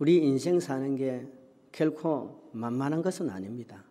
우리 인생 사는 게 결코 만만한 것은 아닙니다.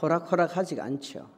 호락호락하지가 않죠.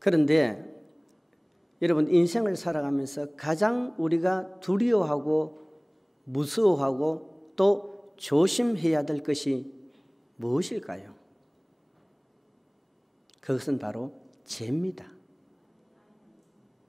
그런데 여러분 인생을 살아가면서 가장 우리가 두려워하고 무서워하고 또 조심해야 될 것이 무엇일까요? 그것은 바로 죄입니다.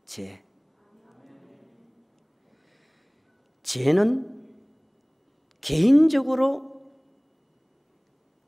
죄. 죄는 개인적으로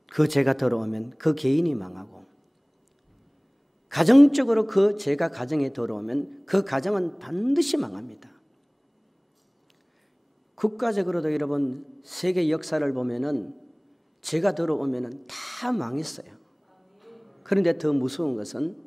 그 죄가 들어오면 그 개인이 망하고 가정적으로 그 죄가 가정에 들어오면 그 가정은 반드시 망합니다. 국가적으로도 여러분 세계 역사를 보면은 죄가 들어오면은 다 망했어요. 그런데 더 무서운 것은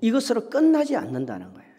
이것으로 끝나지 않는다는 거예요.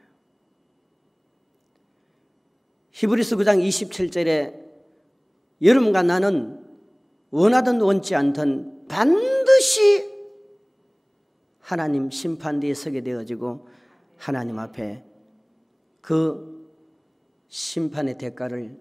히브리스 9장 27절에 여러분과 나는 원하든 원치 않든 반드시 하나님 심판대에 서게 되어지고 하나님 앞에 그 심판의 대가를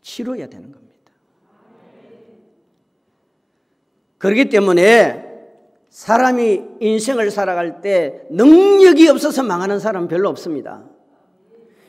치러야 되는 겁니다. 그렇기 때문에 사람이 인생을 살아갈 때 능력이 없어서 망하는 사람은 별로 없습니다.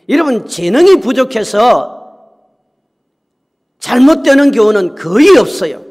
여러분, 재능이 부족해서 잘못되는 경우는 거의 없어요.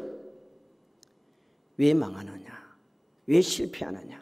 왜 망하느냐? 왜 실패하느냐?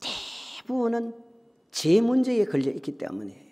대부분은 제 문제에 걸려 있기 때문이에요.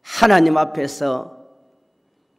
하나님 앞에서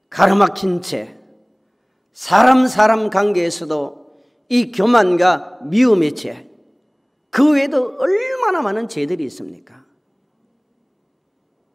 가로막힌 채 사람 사람 관계에서도 이 교만과 미움의 죄, 그 외에도 얼마나 많은 죄들이 있습니까?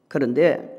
그런데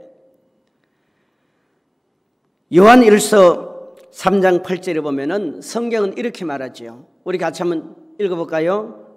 요한 1서 3장 8절에 보면은 성경은 이렇게 말하지요. 우리 같이 한번 읽어볼까요?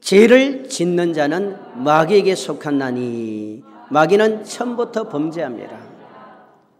죄를 짓는 자는 마귀에게 속한 나니 마귀는 처음부터 범죄합니다.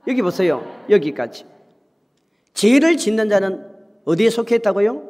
여기 보세요. 여기까지. 죄를 짓는 자는 어디에 속했다고요?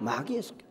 마귀에 속했.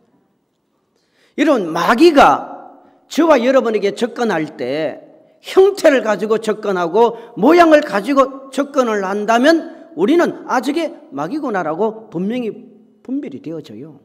여러분 마귀가 저와 여러분에게 접근할 때 형태를 가지고 접근하고 모양을 가지고 접근을 한다면 우리는 아직의 마귀구나라고 분명히 분별이 되어져요.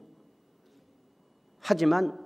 하지만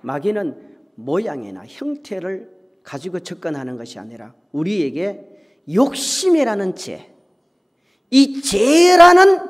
마귀는 모양이나 형태를 가지고 접근하는 것이 아니라 우리에게 욕심이라는 죄, 이 죄라는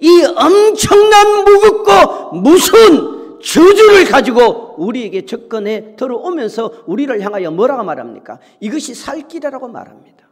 이 엄청난 무겁고 무서운 저주를 가지고 우리에게 접근해 들어오면서 우리를 향하여 뭐라고 말합니까? 이것이 살 길이라고 말합니다.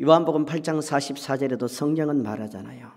요한복음 8장 44절에도 성경은 말하잖아요.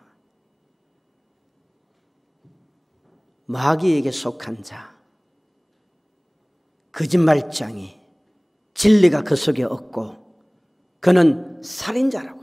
마귀에게 속한 자, 거짓말장이 진리가 그 속에 없고 그는 살인자라고.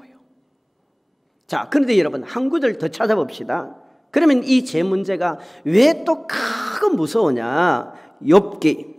자, 그런데 여러분 한 구절 더 찾아봅시다. 그러면 이 제 문제가 왜 또 크고 무서우냐? 욥기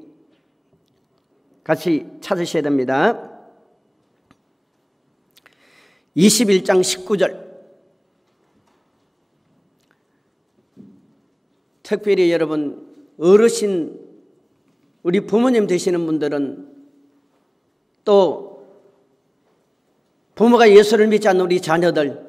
같이 찾으셔야 됩니다. 21장 19절. 특별히 여러분 어르신 우리 부모님 되시는 분들은 또 부모가 예수를 믿지 않는 우리 자녀들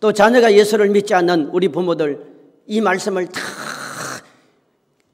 또 자녀가 예수를 믿지 않는 우리 부모들 이 말씀을 다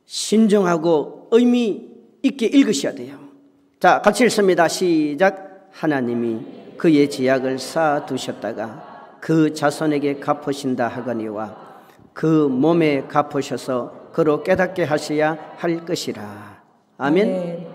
신중하고 의미 있게 읽으셔야 돼요. 자, 같이 읽습니다. 시작. 하나님이 그의 제약을 쌓아 두셨다가 그 자손에게 갚으신다 하거니와 그 몸에 갚으셔서 그로 깨닫게 하셔야 할 것이라. 아멘. 네.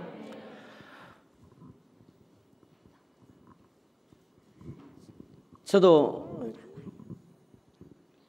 저도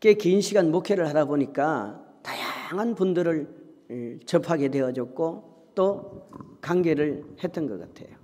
꽤 긴 시간 목회를 하다 보니까 다양한 분들을 접하게 되어졌고 또 관계를 했던 것 같아요.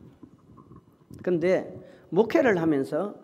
그런데 목회를 하면서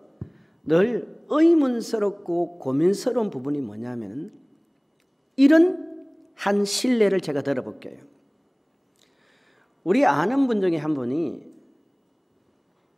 늘 의문스럽고 고민스러운 부분이 뭐냐면 이런 한 신뢰를 제가 들어볼게요. 우리 아는 분 중에 한 분이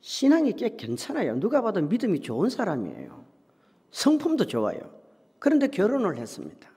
신앙이 꽤 괜찮아요. 누가 봐도 믿음이 좋은 사람이에요. 성품도 좋아요. 그런데 결혼을 했습니다.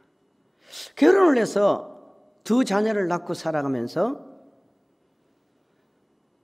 결혼을 해서 두 자녀를 낳고 살아가면서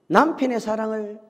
남편의 사랑을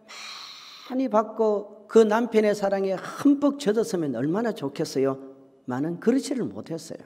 많이 받고 그 남편의 사랑에 흠뻑 젖었으면 얼마나 좋겠어요. 많은 그렇지를 못했어요.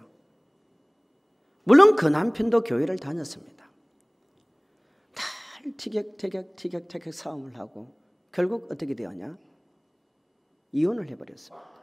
물론 그 남편도 교회를 다녔습니다. 달 티격태격 티격태격 싸움을 하고 결국 어떻게 되었냐? 이혼을 해버렸습니다.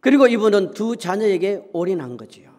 그리고 이분은 두 자녀에게 올인한 거지요.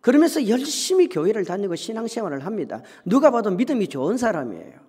그러면서 열심히 교회를 다니고 신앙생활을 합니다. 누가 봐도 믿음이 좋은 사람이에요.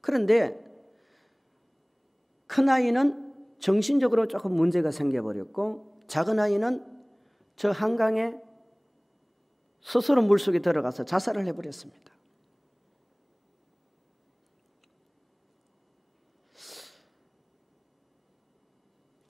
그런데 큰 아이는 정신적으로 조금 문제가 생겨버렸고 작은 아이는 저 한강에 스스로 물속에 들어가서 자살을 해버렸습니다.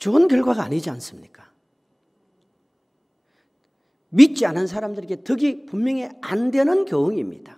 좋은 결과가 아니지 않습니까? 믿지 않은 사람들에게 덕이 분명히 안 되는 교훈입니다.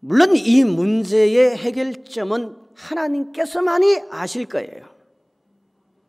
물론 이 문제의 해결점은 하나님께서만이 아실 거예요.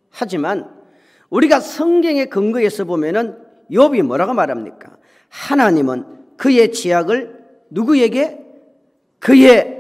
하지만 우리가 성경의 근거에서 보면은 욥이 뭐라고 말합니까? 하나님은 그의 지약을 누구에게 그의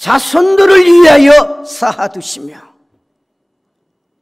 자손들을 위하여 쌓아두시며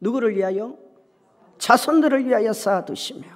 누구를 위하여? 자손들을 위하여 쌓아두시며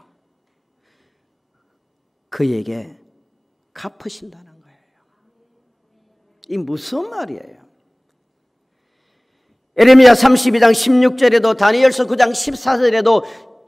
그에게 갚으신다는 거예요. 이 무슨 말이에요? 에레미야 32장 16절에도 다니엘서 9장 14절에도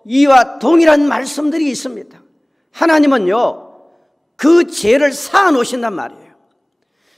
이와 동일한 말씀들이 있습니다. 하나님은요, 그 죄를 쌓아 놓으신단 말이에요.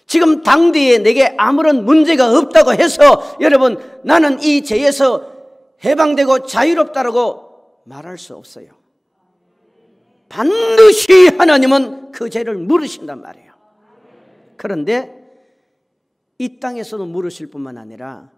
지금 당대에 내게 아무런 문제가 없다고 해서 여러분 나는 이 죄에서 해방되고 자유롭다라고 말할 수 없어요. 반드시 하나님은 그 죄를 물으신단 말이에요. 그런데 이 땅에서도 물으실 뿐만 아니라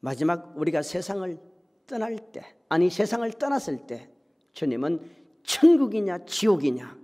마지막 우리가 세상을 떠날 때, 아니 세상을 떠났을 때 주님은 천국이냐 지옥이냐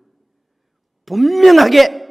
분명하게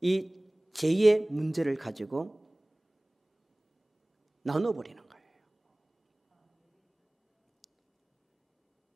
이 제2의 문제를 가지고 나눠버리는 거예요.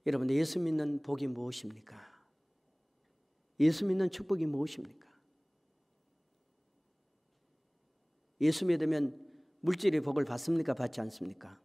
여러분, 예수 믿는 복이 무엇입니까? 예수 믿는 축복이 무엇입니까? 예수 믿으면 물질의 복을 받습니까? 받지 않습니까?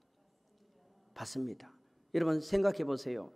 받습니다. 여러분 생각해 보세요.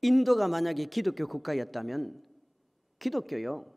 인도가 만약에 기독교 국가였다면 기독교요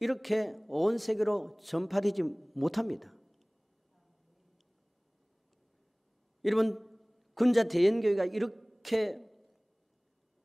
이렇게 온 세계로 전파되지 못합니다. 여러분 군자 대연교회가 이렇게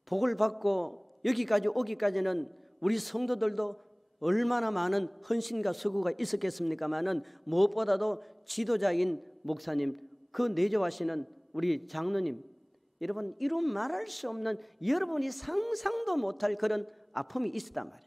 복을 받고 여기까지 오기까지는 우리 성도들도 얼마나 많은 헌신과 수고가 있었겠습니까마는 무엇보다도 지도자인 목사님 그 내조하시는 우리 장로님 여러분 이런 말할 수 없는 여러분이 상상도 못할 그런 아픔이 있었단 말이에요.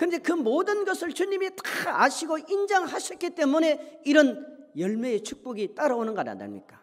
그런데 그 모든 것을 주님이 다 아시고 인정하셨기 때문에 이런 열매의 축복이 따라오는 거 아닙니까?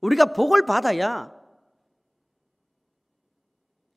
우리가 복을 받아야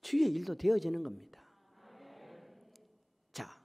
주의 일도 되어지는 겁니다. 자,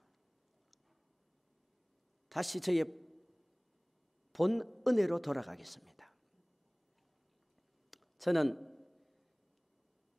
다시 저의 본 은혜로 돌아가겠습니다. 저는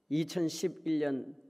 2011년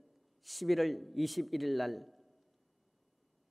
11월 21일 날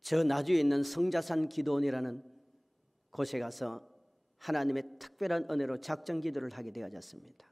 저 나주에 있는 성자산 기도원이라는 곳에 가서 하나님의 특별한 은혜로 작정 기도를 하게 되어졌습니다.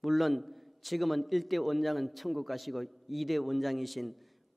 물론 지금은 1대 원장은 천국 가시고 2대 원장이신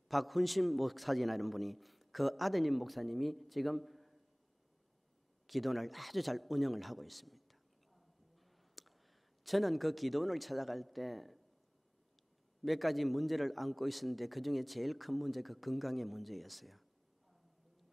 박훈신 목사님이라는 분이 그 아드님 목사님이 지금 기도원을 아주 잘 운영을 하고 있습니다. 저는 그 기도원을 찾아갈 때 몇 가지 문제를 안고 있었는데 그 중에 제일 큰 문제 그 건강의 문제였어요.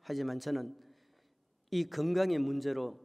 하지만 저는 이 건강의 문제로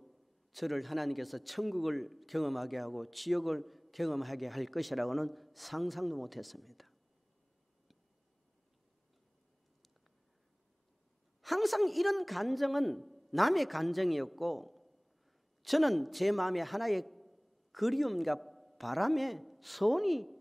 저를 하나님께서 천국을 경험하게 하고 지옥을 경험하게 할 것이라고는 상상도 못했습니다. 항상 이런 감정은 남의 감정이었고 저는 제 마음에 하나의 그리움과 바람에 소원이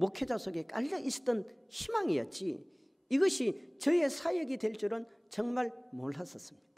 목회자 속에 깔려 있었던 희망이었지 이것이 저의 사역이 될 줄은 정말 몰랐었습니다.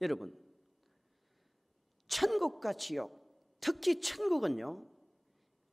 여러분, 천국과 지옥, 특히 천국은요,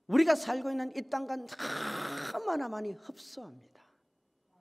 우리가 살고 있는 이 땅과 너무나 많이 흡수합니다.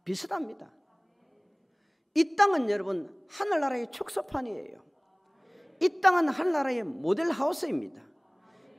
비슷합니다. 이 땅은 여러분 하늘나라의 축소판이에요. 이 땅은 하늘나라의 모델 하우스입니다.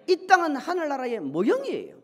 이 땅은 하늘나라의 모형이에요.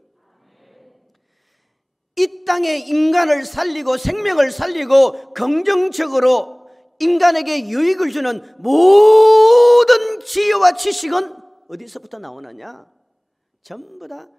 이 땅에 인간을 살리고 생명을 살리고 긍정적으로 인간에게 유익을 주는 모든 지혜와 지식은 어디서부터 나오느냐? 전부 다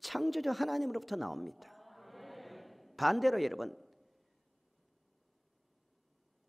창조주 하나님으로부터 나옵니다. 반대로 여러분,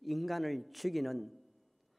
인간을 죽이는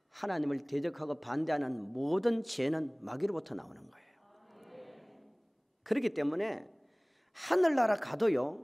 하나님을 대적하고 반대하는 모든 죄는 마귀로부터 나오는. 그렇기 때문에 하늘나라 가도요,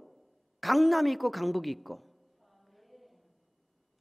강남이 있고 강북이 있고,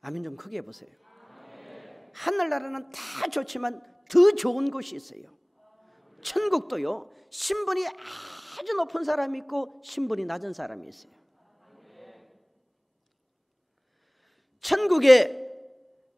아멘 좀 크게 해보세요. 하늘나라는 다 좋지만 더 좋은 곳이 있어요. 천국도요, 신분이 아주 높은 사람이 있고 신분이 낮은 사람이 있어요. 천국에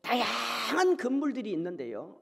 다양한 건물들이 있는데요.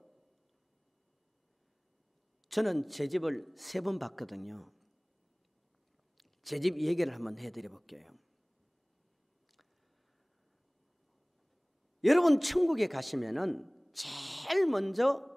저는 제 집을 세 번 봤거든요. 제 집 얘기를 한번 해드려 볼게요. 여러분 천국에 가시면은 제일 먼저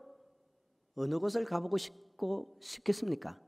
어느 곳을 가보고 싶고 싶겠습니까?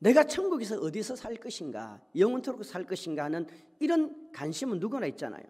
내가 천국에서 어디서 살 것인가, 영원토록 살 것인가 하는 이런 관심은 누구나 있잖아요.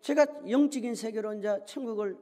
제가 영적인 세계로 이제 천국을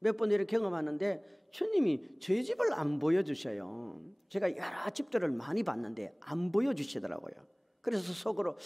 몇 번 이렇게 경험하는데 주님이 제 집을 안 보여주셔요. 제가 여러 집들을 많이 봤는데 안 보여주시더라고요. 그래서 속으로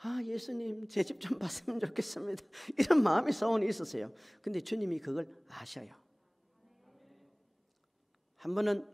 아 예수님 제 집 좀 봤으면 좋겠습니다. 이런 마음이 소원이 있었어요. 근데 주님이 그걸 아셔요. 한 번은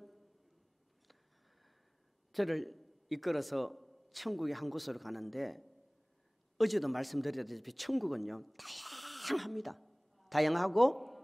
저를 이끌어서 천국의 한 곳으로 가는데 어제도 말씀드렸다시피 천국은요 다양합니다. 다양하고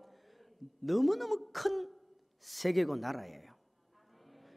너무너무 큰 세계고 나라예요.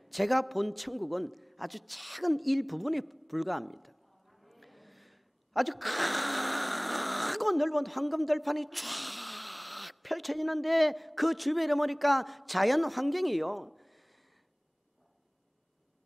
제가 본 천국은 아주 작은 일부분에 불과합니다. 아주 크고 넓은 황금들판이 쫙 펼쳐지는데 그 주변에 보니까 자연 환경이요.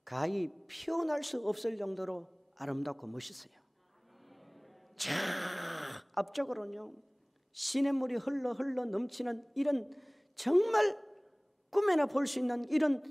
가히 표현할 수 없을 정도로 아름답고 멋있어요. 저 앞쪽으로는요. 시냇물이 흘러 흘러 넘치는 이런 정말 꿈에나 볼 수 있는 이런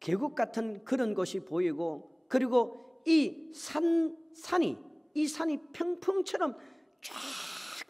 계곡 같은 그런 것이 보이고 그리고 이 산, 산이 이 산이 평풍처럼 쫙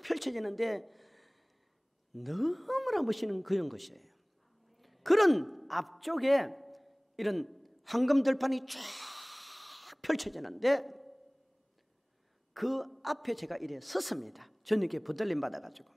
펼쳐지는데 너무나 멋있는 그런 것이에요. 그런 앞쪽에 이런 황금들판이 쫙 펼쳐지는데 그 앞에 제가 이래 섰습니다. 저녁에 부들림 받아가지고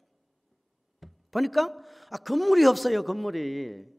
보니까 아 건물이 없어요. 건물이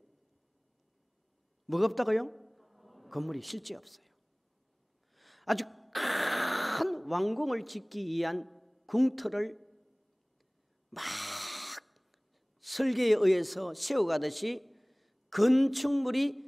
뭐가 없다고요? 건물이 실제 없어요. 아주 큰 왕궁을 짓기 위한 궁터를 막 설계에 의해서 세워가듯이 건축물이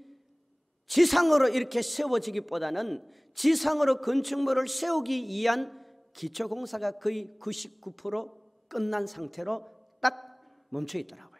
지상으로 이렇게 세워지기보다는 지상으로 건축물을 세우기 위한 기초공사가 거의 99% 끝난 상태로 딱 멈춰 있더라고요.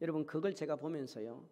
여러분 그걸 제가 보면서요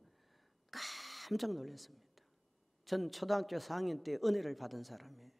깜짝 놀랐습니다. 전 초등학교 4학년 때 은혜를 받은 사람이에요.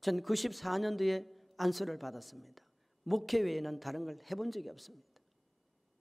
전 94년도에 안수를 받았습니다. 목회 외에는 다른 걸 해본 적이 없습니다.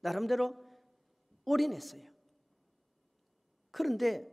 나름대로 올인했어요. 그런데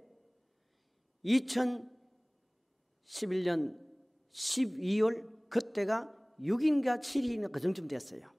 2011년 12월 그때가 6인가 7일이나 그 정도쯤 됐어요.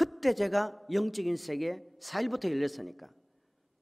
그때 제가 영적인 세계 4일부터 열렸으니까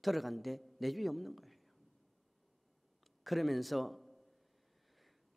들어갔는데 내 집이 없는 거예요. 그러면서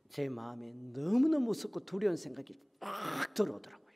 제 마음에 너무너무 무섭고 두려운 생각이 막 들어오더라고요.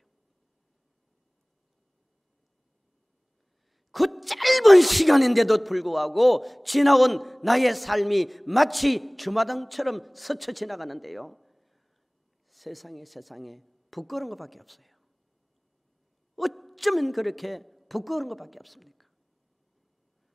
그 짧은 시간인데도 불구하고 지나온 나의 삶이 마치 주마등처럼 스쳐 지나가는데요. 세상에 세상에 부끄러운 것밖에 없어요. 어쩌면 그렇게 부끄러운 것밖에 없습니까?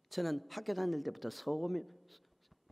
저는 학교 다닐 때부터 소음이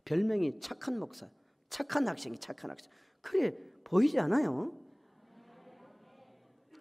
별명이 착한 목사, 착한 학생이 착한 학생. 그래 보이지 않아요?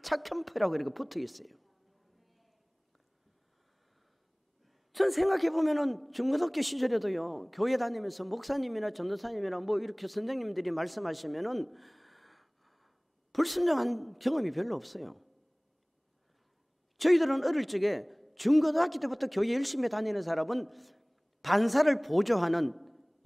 착한 표라고 이렇게 붙어 있어요. 전 생각해 보면은 중고등학교 시절에도요 교회 다니면서 목사님이나 전도사님이나 뭐 이렇게 선생님들이 말씀하시면은 불순종한 경험이 별로 없어요. 저희들은 어릴 적에 중고등학교 때부터 교회 열심히 다니는 사람은 반사를 보조하는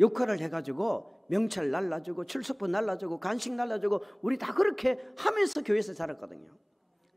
역할을 해가지고 명찰 날라주고 출석부 날라주고 간식 날라주고 우리 다 그렇게 하면서 교회에서 자랐거든요.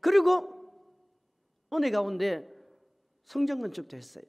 그리고 은혜 가운데 성전 건축도 했어요.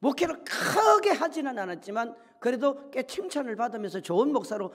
목회를 크게 하지는 않았지만 그래도 꽤 칭찬을 받으면서 좋은 목사로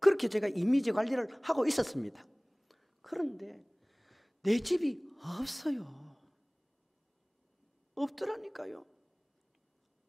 그렇게 제가 이미지 관리를 하고 있었습니다. 그런데 내 집이 없어요. 없더라니까요.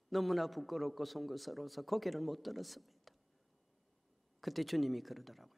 너무나 부끄럽고 송구스러워서 고개를 못 들었습니다. 그때 주님이 그러더라고요.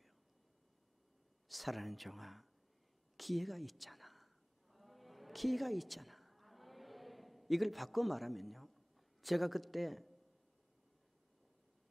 사랑하는 종아, 기회가 있잖아. 기회가 있잖아. 이걸 바꿔 말하면요. 제가 그때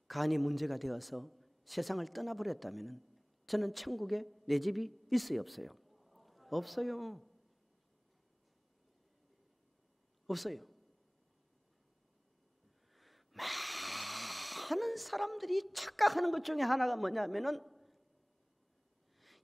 간이 문제가 되어서 세상을 떠나버렸다면 저는 천국에 내 집이 있어요, 없어요? 없어요. 없어요. 많은 사람들이 착각하는 것 중에 하나가 뭐냐면은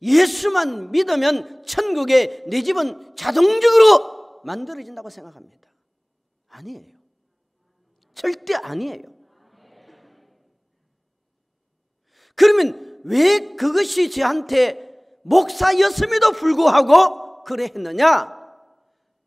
예수만 믿으면 천국에 내 집은 자동적으로 만들어진다고 생각합니다. 아니에요. 절대 아니에요. 그러면 왜 그것이 저한테 목사였음에도 불구하고 그래 했느냐?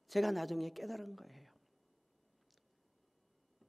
제가 나중에 깨달은 거예요.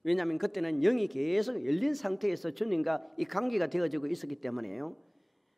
왜냐하면 그때는 영이 계속 열린 상태에서 주님과 이 관계가 되어지고 있었기 때문에요.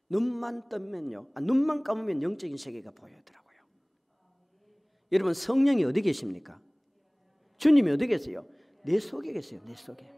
눈만 뜨면요, 아, 눈만 감으면 영적인 세계가 보이더라고요. 여러분 성령이 어디 계십니까? 주님이 어디 계세요? 내 속에 계세요. 내 속에.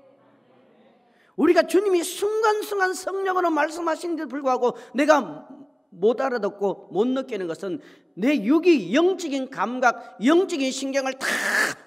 우리가 주님이 순간순간 성령으로 말씀하시는데도 불구하고 내가 못 알아듣고 못 느끼는 것은 내 육이 영적인 감각, 영적인 신경을 다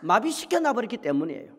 마비시켜 놔버렸기 때문이에요.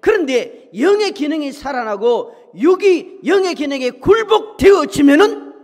그런데 영의 기능이 살아나고 육이 영의 기능에 굴복되어지면은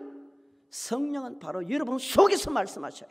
성령은 바로 여러분 속에서 말씀하셔요.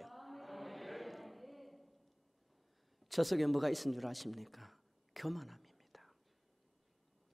저 속에 뭐가 있는 줄 아십니까? 교만함입니다.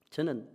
저는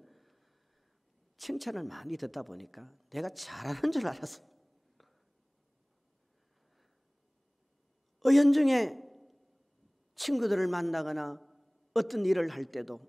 칭찬을 많이 듣다 보니까 내가 잘하는 줄 알았어. 의연 중에 친구들을 만나거나 어떤 일을 할 때도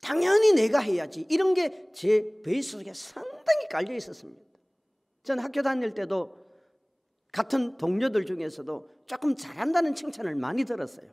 당연히 내가 해야지 이런 게 제 베이스 속에 상당히 깔려 있었습니다. 전 학교 다닐 때도 같은 동료들 중에서도 조금 잘한다는 칭찬을 많이 들었어요.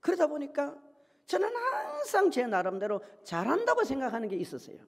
그러다 보니까 저는 항상 제 나름대로 잘한다고 생각하는 게 있었어요.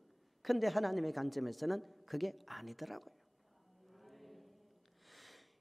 근데 하나님의 관점에서는 그게 아니더라고요.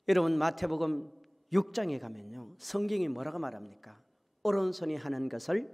여러분 마태복음 6장에 가면요. 성경이 뭐라고 말합니까? 오른손이 하는 것을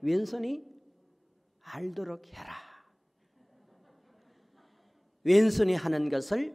왼손이 알도록 해라. 왼손이 하는 것을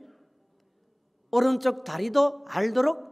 오른쪽 다리도 알도록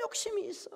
욕심이 있어.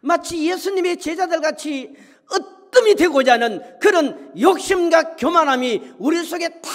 마치 예수님의 제자들 같이 으뜸이 되고자 하는 그런 욕심과 교만함이 우리 속에 다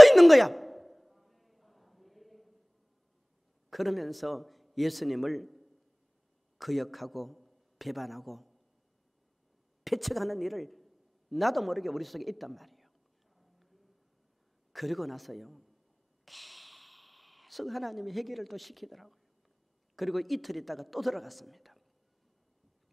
깔려 있는 거야. 그러면서 예수님을 거역하고 배반하고 배척하는 일을 나도 모르게 우리 속에 있단 말이에요. 그리고 나서요. 계속 하나님이 해결을 또 시키더라고요. 그리고 이틀 있다가 또 들어갔습니다.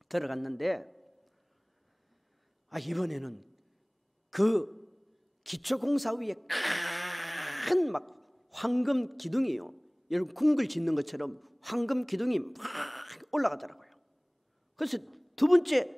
들어갔는데 아 이번에는 그 기초공사 위에 큰 막 황금 기둥이요. 여러분 궁글 짓는 것처럼 황금 기둥이 막 올라가더라고요. 그래서 두 번째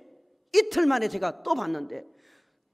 이틀 만에 제가 또 봤는데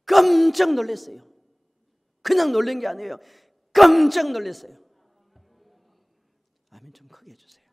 깜짝 놀랐어요. 그냥 놀란 게 아니에요. 깜짝 놀랐어요. 아멘 좀 크게 해주세요.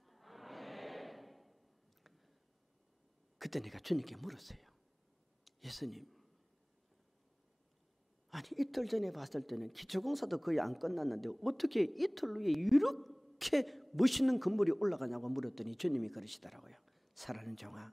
그때 내가 주님께 물었어요. 예수님, 아니 이틀 전에 봤을 때는 기초공사도 거의 안 끝났는데 어떻게 이틀 후에 이렇게 멋있는 건물이 올라가냐고 물었더니 주님이 그러시더라고요. 사랑하는 종아,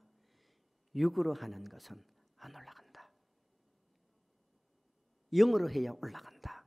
육으로 하는 것은 안 올라간다. 영으로 해야 올라간다.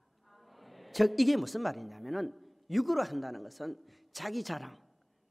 즉 이게 무슨 말이냐면은 육으로 한다는 것은 자기 자랑,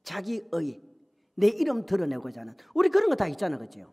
자기 의 내 이름 드러내고자 하는 우리 그런 거 다 있잖아 그죠?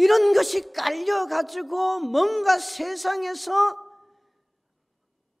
이런 것이 깔려가지고 뭔가 세상에서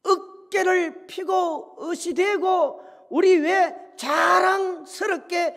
어깨를 피고 의시되고 우리 왜 자랑스럽게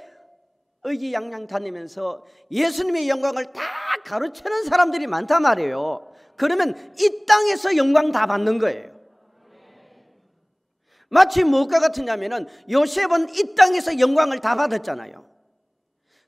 의기양양 다니면서 예수님의 영광을 다 가르치는 사람들이 많단 말이에요. 그러면 이 땅에서 영광 다 받는 거예요. 마치 무엇과 같으냐면은 요셉은 이 땅에서 영광을 다 받았잖아요.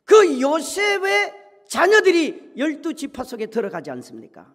그 요셉의 자녀들이 열두 지파 속에 들어가지 않습니까?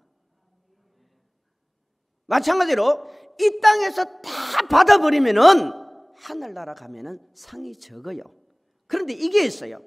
마찬가지로 이 땅에서 다 받아버리면은 하늘나라 가면은 상이 적어요. 그런데 이게 있어요.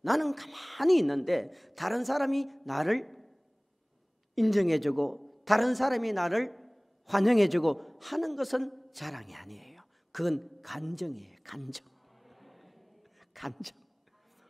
나는 가만히 있는데 다른 사람이 나를 인정해주고 다른 사람이 나를 환영해주고 하는 것은 자랑이 아니에요. 그건 간정이에요. 간정. 간정.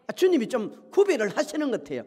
아, 주님이 좀 구별을 하시는 것 같아요.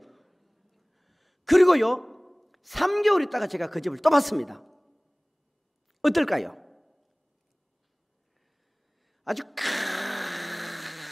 그리고요, 3개월 있다가 제가 그 집을 또 봤습니다. 어떨까요? 아주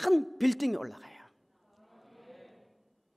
큰 빌딩이 올라가요.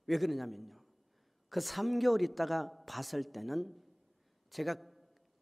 왜 그러냐면요. 그 3개월 있다가 봤을 때는 제가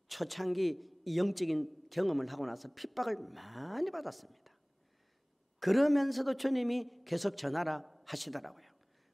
초창기 영적인 경험을 하고 나서 핍박을 많이 받았습니다. 그러면서도 주님이 계속 전하라 하시더라고요.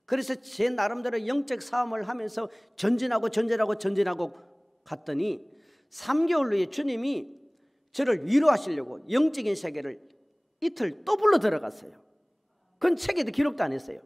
그래서 제 나름대로 영적 싸움을 하면서 전진하고 전진하고 전진하고 갔더니 3개월 후에 주님이 저를 위로하시려고 영적인 세계를 이틀 또 불러 들어갔어요. 그건 책에도 기록도 안 했어요.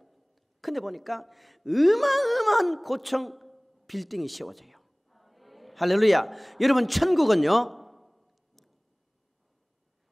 근데 보니까 어마어마한 고층 빌딩이 세워져요. 할렐루야. 여러분, 천국은요,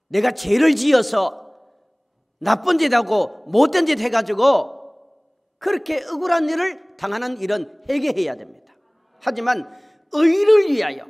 내가 죄를 지어서 나쁜 짓 하고 못된 짓 해가지고 그렇게 억울한 일을 당하는 일은 회개해야 됩니다. 하지만 의를 위하여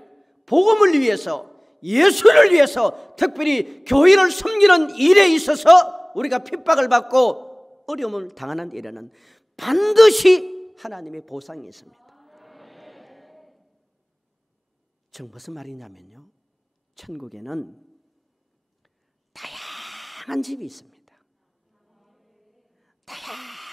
복음을 위해서 예수를 위해서 특별히 교회를 섬기는 일에 있어서 우리가 핍박을 받고 어려움을 당하는 일에는 반드시 하나님의 보상이 있습니다. 즉 무슨 말이냐면요. 천국에는 다양한 집이 있습니다.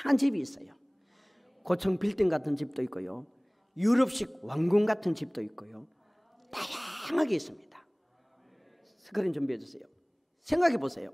다양한 집이 있어요. 고층 빌딩 같은 집도 있고요. 유럽식 왕궁 같은 집도 있고요. 다양하게 있습니다. 스크린 준비해 주세요. 생각해 보세요.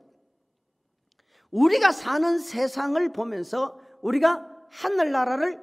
우리가 사는 세상을 보면서 우리가 하늘나라를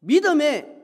믿음의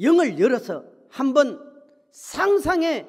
영을 열어서 한번 상상의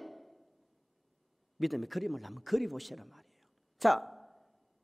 믿음의 그림을 한번 그려보시란 말이에요. 자,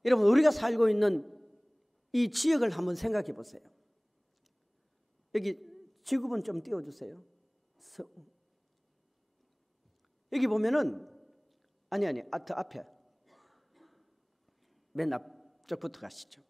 여러분 우리가 살고 있는 이 지역을 한번 생각해 보세요. 여기 지구본 좀 띄워주세요. 여기 보면은 아니 아니 아트 앞에 맨 앞쪽부터 가시죠.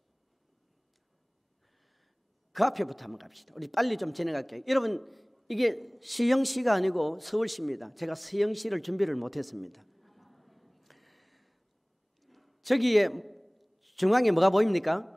그 앞에부터 한번 갑시다. 우리 빨리 좀 진행할게요. 여러분 이게 시영시가 아니고 서울시입니다. 제가 서영시를 준비를 못했습니다. 저기에 중앙에 뭐가 보입니까?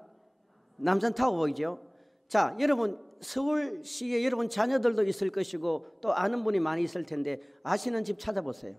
남산 타워 보이죠? 자, 여러분 서울시에 여러분 자녀들도 있을 것이고 또 아는 분이 많이 있을 텐데 아시는 집 찾아보세요.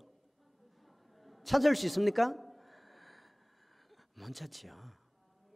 찾을 수 있습니까? 못 찾지요.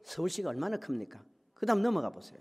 서울시가 얼마나 큽니까? 그 다음 넘어가 보세요.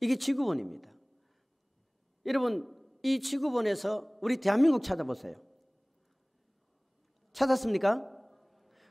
이게 지구본입니다. 여러분 이 지구본에서 우리 대한민국 찾아보세요. 찾았습니까?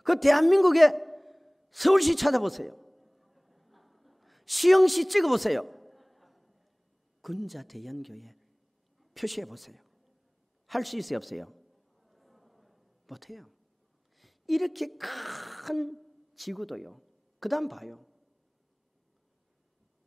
그 대한민국의 서울시 찾아보세요. 시흥시 찍어보세요. 군자 대연교회 표시해 보세요. 할 수 있어요, 없어요? 못해요. 이렇게 큰 지구도요. 그 다음 봐요.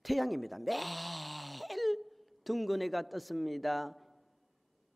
태양입니다. 매일 둥근 해가 떴습니다.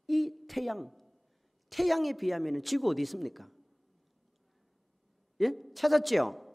이 태양, 태양에 비하면 지구 어디 있습니까? 예? 찾았지요?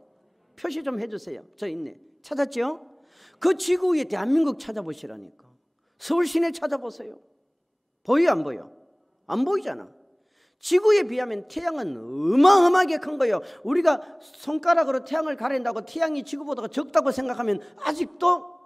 표시 좀 해주세요. 저 있네. 찾았지요? 그 지구 위에 대한민국 찾아보시라니까. 서울 시내 찾아보세요. 보여 안 보여? 안 보이잖아. 지구에 비하면 태양은 어마어마하게 큰 거예요. 우리가 손가락으로 태양을 가린다고 태양이 지구보다 적다고 생각하면 아직도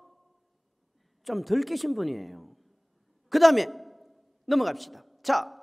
좀 덜 깨신 분이에요. 그 다음에 넘어갑시다. 자,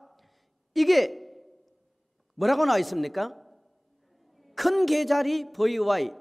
이게 뭐라고 나와 있습니까? 큰 계자리 VY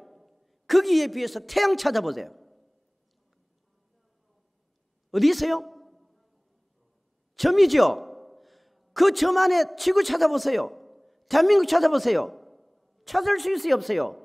거기에 비해서 태양 찾아보세요. 어디 있어요? 점이죠. 그 점 안에 지구 찾아보세요. 대한민국 찾아보세요. 찾을 수 있어요, 없어요?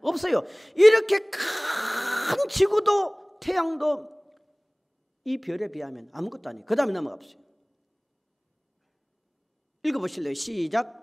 없어요. 이렇게 큰 지구도 태양도 이 별에 비하면 아무것도 아니에요. 그 다음에 넘어갑시다. 읽어보실래요? 시작.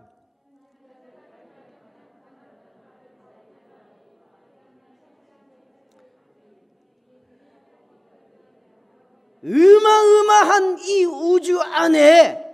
어마어마한 이 우주 안에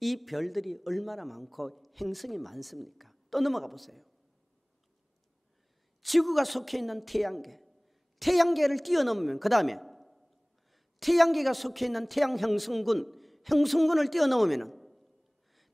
이 별들이 얼마나 많고 행성이 많습니까? 또 넘어가 보세요. 지구가 속해 있는 태양계, 태양계를 뛰어넘으면 그 다음에 태양계가 속해 있는 태양 형성군, 형성군을 뛰어넘으면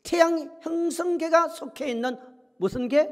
태양 형성계가 속해 있는 무슨 계?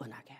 은하계.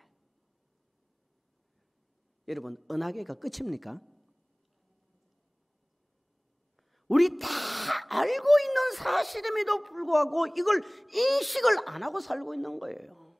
여러분, 은하계가 끝입니까? 우리 다 알고 있는 사실임에도 불구하고 이걸 인식을 안 하고 살고 있는 거예요.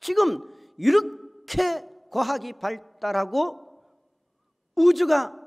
지금 이렇게 과학이 발달하고 우주가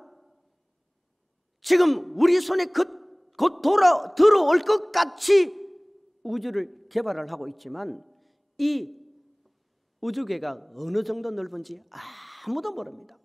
지금 우리 손에 곧 돌아 들어올 것 같이 우주를 개발을 하고 있지만 이 우주계가 어느 정도 넓은지 아무도 모릅니다.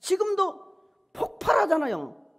지금도 폭발하잖아요.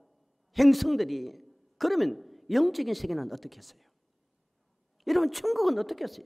행성들이 그러면 영적인 세계는 어떻게 했어요? 여러분 천국은 어떻게 했어요?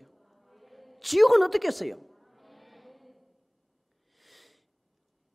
지옥은 어떻게 했어요?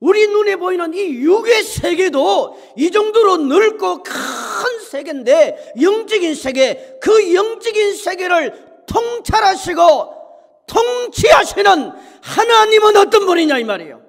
우리 눈에 보이는 이 육의 세계도 이 정도로 넓고 큰 세계인데 영적인 세계 그 영적인 세계를 통찰하시고 통치하시는 하나님은 어떤 분이냐 이 말이에요.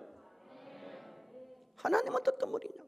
하나님은 어떤 분이냐?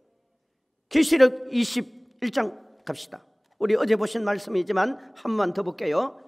계시록 21장 갑시다. 우리 어제 보신 말씀이지만 한 번 더 볼게요.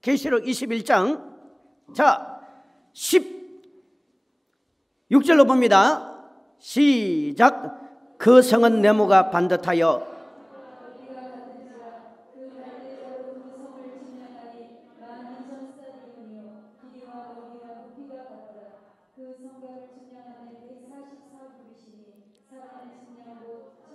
계시록 21장 자 16절로 봅니다. 시작 그 성은 네모가 반듯하여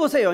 보세요.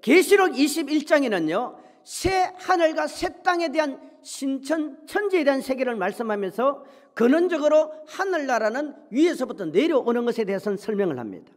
계시록 21장에는요. 새 하늘과 새 땅에 대한 신천 천지에 대한 세계를 말씀하면서 근원적으로 하늘나라는 위에서부터 내려오는 것에 대해서는 설명을 합니다.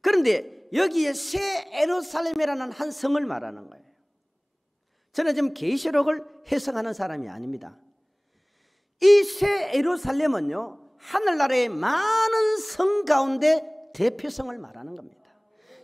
그런데 여기에 새 에루살렘이라는 한 성을 말하는 거예요. 저는 지금 계시록을 해석하는 사람이 아닙니다. 이 새 에루살렘은요. 하늘나라의 많은 성 가운데 대표성을 말하는 겁니다.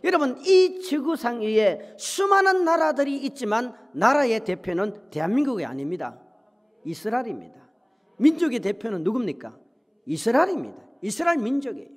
여러분 이 지구상 위에 수많은 나라들이 있지만 나라의 대표는 대한민국이 아닙니다. 이스라엘입니다. 민족의 대표는 누굽니까? 이스라엘입니다. 이스라엘 민족이에요.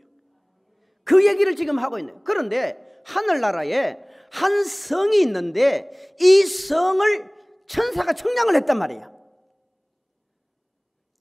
그 얘기를 지금 하고 있네요. 그런데 하늘나라에 한 성이 있는데 이 성을 천사가 청량을 했단 말이에요.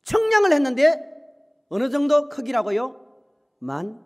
청량을 했는데 어느 정도 크기라고요? 만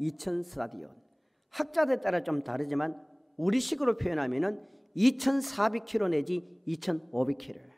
2천 스디온 학자들에 따라 좀 다르지만 우리식으로 표현하면은 2,400km 내지 2,500km.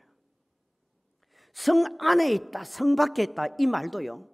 성 안에 있다, 성 밖에 있다 이 말도요.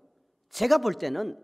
제가 볼 때는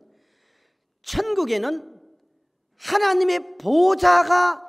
천국에는 하나님의 보좌가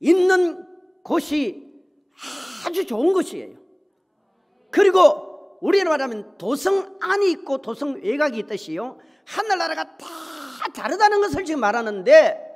있는 곳이 아주 좋은 것이에요. 그리고 우리로 말하면 도성 안이 있고 도성 외곽이 있듯이요. 하늘나라가 다 다르다는 것을 지금 말하는데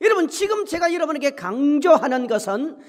여러분 지금 제가 여러분에게 강조하는 것은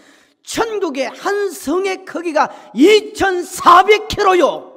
천국의 한 성의 크기가 2400km요.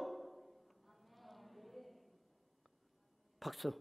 박수.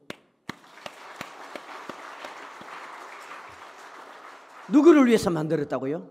누구를 위해서 만들었다고요?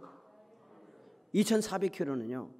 2400km는요.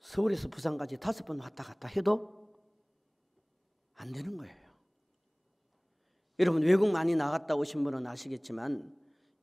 서울에서 부산까지 다섯 번 왔다 갔다 해도 안 되는 거예요. 여러분 외국 많이 나갔다 오신 분은 아시겠지만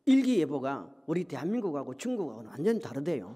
일기예보가 우리 대한민국하고 중국하고는 완전히 다르대요.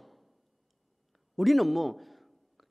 우리는 뭐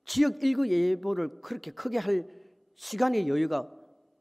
지역 일기 예보를 그렇게 크게 할 시간의 여유가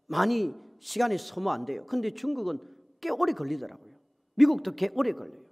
많이 시간이 소모 안 돼요. 근데 중국은 꽤 오래 걸리더라고요. 미국도 꽤 오래 걸려요.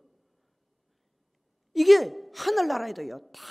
이게 하늘나라에도요. 다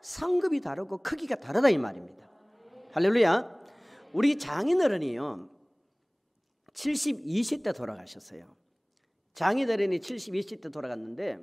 상급이 다르고 크기가 다르다 이 말입니다. 할렐루야. 우리 장인어른이요. 72세 돌아가셨어요. 장인어른이 72세 돌아갔는데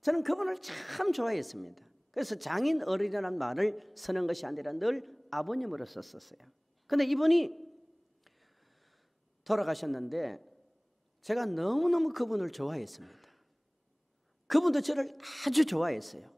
저는 그분을 참 좋아했습니다. 그래서 장인어른이라는 말을 쓰는 것이 아니라 늘 아버님으로 썼었어요. 근데 이분이 돌아가셨는데 제가 너무너무 그분을 좋아했습니다. 그분도 저를 아주 좋아했어요.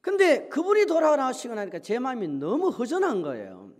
근데 그분이 돌아가시고 나니까 제 마음이 너무 허전한 거예요.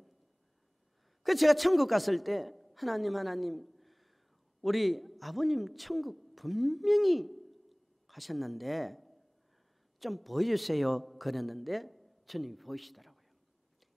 그래서 제가 천국 갔을 때 하나님 하나님 우리 아버님 천국 분명히 가셨는데 좀 보여주세요 그랬는데 주님이 보이시더라고요.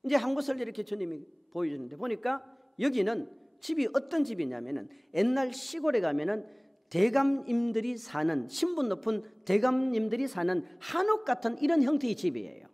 이제 한 곳을 이렇게 주님이 보여주는데 보니까 여기는 집이 어떤 집이냐면은 옛날 시골에 가면은 대감님들이 사는 신분 높은 대감님들이 사는 한옥 같은 이런 형태의 집이에요.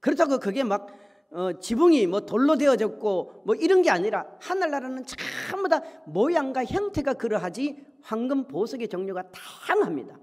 그렇다고 그게 막 어, 지붕이 뭐 돌로 되어졌고 뭐 이런 게 아니라 하늘나라는 전부 다 모양과 형태가 그러하지 황금 보석의 종류가 다양합니다.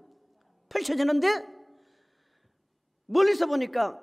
펼쳐지는데 멀리서 보니까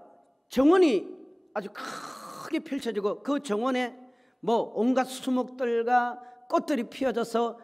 정원이 아주 크게 펼쳐지고 그 정원에 뭐 온갖 수목들과 꽃들이 피어져서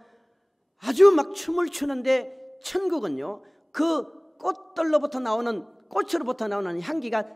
아주 막 춤을 추는데 천국은요 그 꽃들로부터 나오는 꽃으로부터 나오는 향기가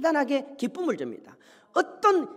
대단하게 기쁨을 줍니다. 어떤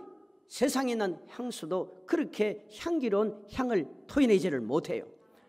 세상에 있는 향수도 그렇게 향기로운 향을 토해내지를 못해요.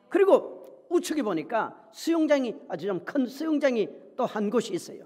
그리고 우측에 보니까 수영장이 아주 좀 큰 수영장이 또 한 곳이 있어요.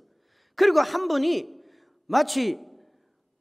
그리고 한 분이 마치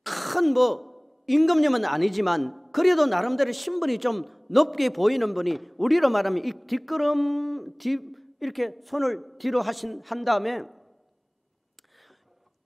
큰 뭐 임금님은 아니지만 그래도 나름대로 신분이 좀 높게 보이는 분이 우리로 말하면 이 뒷걸음 뒤 이렇게 손을 뒤로 하신 한 다음에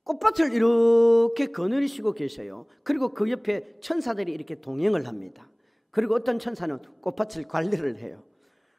꽃밭을 이렇게 거느리시고 계셔요. 그리고 그 옆에 천사들이 이렇게 동행을 합니다. 그리고 어떤 천사는 꽃밭을 관리를 해요.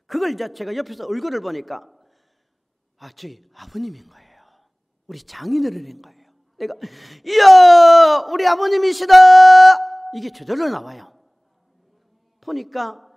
그걸 이제 제가 옆에서 얼굴을 보니까 아, 저희 아버님인 거예요. 우리 장인어른인 거예요. 내가 이야, 우리 아버님이시다. 이게 저절로 나와요. 보니까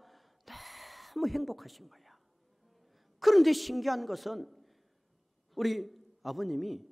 너무 행복하신 거야. 그런데 신기한 것은 우리 아버님이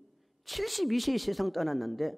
72세의 세상 떠났는데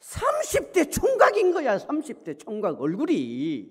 30대 총각인 거야. 30대 총각 얼굴이.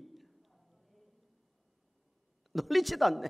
놀리지도 않네.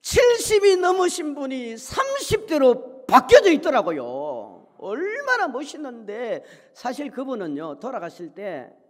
70이 넘으신 분이 30대로 바뀌어져 있더라고요. 얼마나 멋있는데 사실 그분은요 돌아가실 때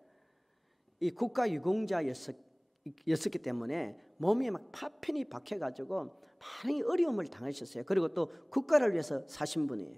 이 국가 유공자였었기 때문에 몸이 막 파편이 박혀가지고 많이 어려움을 당하셨어요. 그리고 또 국가를 위해서 사신 분이에요.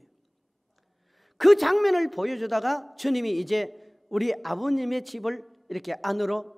그 장면을 보여주다가 주님이 이제 우리 아버님의 집을 이렇게 안으로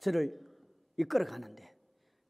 저를 이끌어 가는데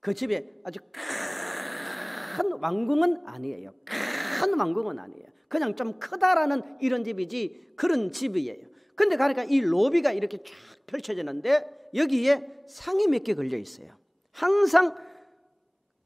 그 집에 아주 큰 왕궁은 아니에요. 큰 왕궁은 아니에요. 그냥 좀 크다라는 이런 집이지 그런 집이에요. 근데 가니까 이 로비가 이렇게 쫙 펼쳐지는데 여기에 상이 몇 개 걸려 있어요. 항상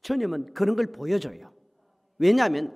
주님은 그런 걸 보여줘요. 왜냐하면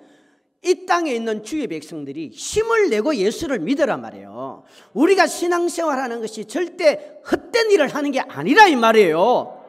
이 땅에 있는 주의 백성들이 힘을 내고 예수를 믿으란 말이에요. 우리가 신앙생활하는 것이 절대 헛된 일을 하는 게 아니라 이 말이에요.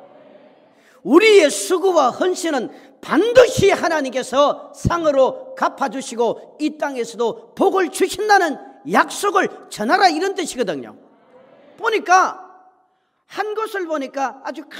우리의 수고와 헌신은 반드시 하나님께서 상으로 갚아주시고 이 땅에서도 복을 주신다는 약속을 전하라 이런 뜻이거든요. 보니까 한 곳을 보니까 아주 큰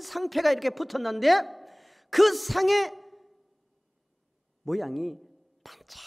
상패가 이렇게 붙었는데 그 상의 모양이 반짝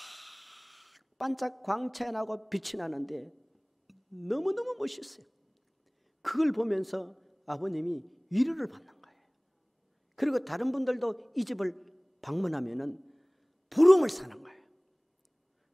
반짝 광채나고 빛이 나는데 너무너무 멋있어요. 그걸 보면서 아버님이 위로를 받는 거예요. 그리고 다른 분들도 이 집을 방문하면은 부름을 사는 거예요.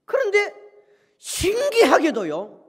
그런데 신기하게도요,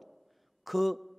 그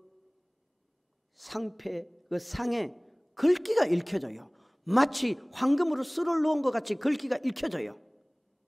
상패, 그 상에 글귀가 읽혀져요. 마치 황금으로 쓸을 놓은 것 같이 글귀가 읽혀져요.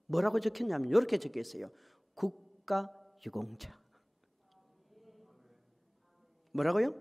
뭐라고 적혔냐면 이렇게 적혀 있어요. 국가 유공자. 뭐라고요?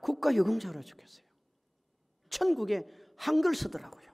국가 유공자로 적혔어요. 천국에 한글 쓰더라고요.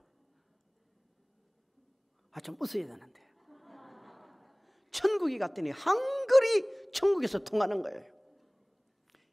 아, 좀 웃어야 되는데. 천국에 갔더니 한글이 천국에서 통하는 거예요.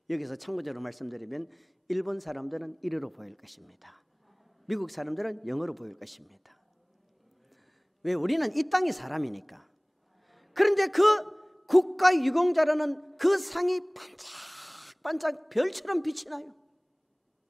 여기서 참고적으로 말씀드리면 일본 사람들은 일어로 보일 것입니다. 미국 사람들은 영어로 보일 것입니다. 왜 우리는 이 땅의 사람이니까. 그런데 그 국가 유공자라는 그 상이 반짝반짝 별처럼 빛이 나요.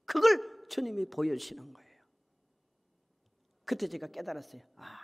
그걸 주님이 보여주시는 거예요. 그때 제가 깨달았어요. 아,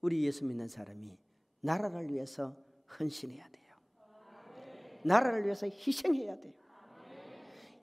우리 예수 믿는 사람이 나라를 위해서 헌신해야 돼요. 나라를 위해서 희생해야 돼요.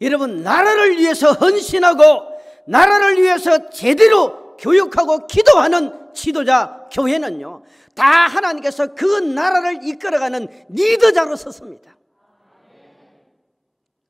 여러분, 나라를 위해서 헌신하고 나라를 위해서 제대로 교육하고 기도하는 지도자 교회는요, 다 하나님께서 그 나라를 이끌어가는 리더자로 섰습니다.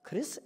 그랬어요.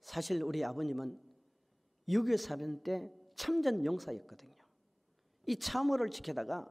사실 우리 아버님은 6.25 사변 때 참전 용사였거든요. 이 참호를 지켜다가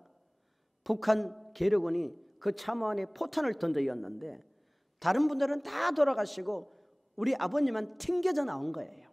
북한 계력원이 그 참호 안에 포탄을 던져였는데 다른 분들은 다 돌아가시고 우리 아버님은 튕겨져 나온 거예요.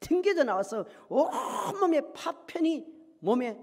튕겨져 나와서 온몸에 파편이 몸에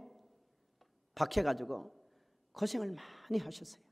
박혀가지고 고생을 많이 하셨어요.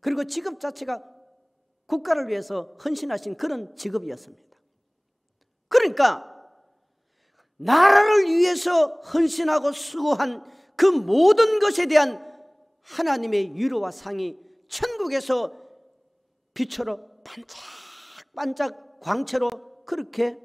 그리고 직업 자체가 국가를 위해서 헌신하신 그런 직업이었습니다. 그러니까 나라를 위해서 헌신하고 수고한 그 모든 것에 대한 하나님의 위로와 상이 천국에서 빛으로 반짝반짝 광채로 그렇게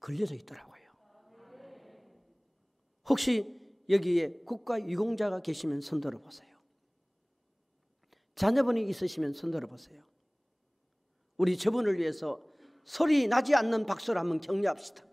걸려져 있더라고요. 혹시 여기에 국가 유공자가 계시면 손 들어 보세요. 자녀분이 있으시면 손 들어 보세요. 우리 저분을 위해서 소리 나지 않는 박수를 한번 격려합시다.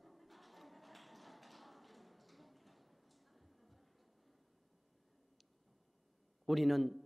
우리는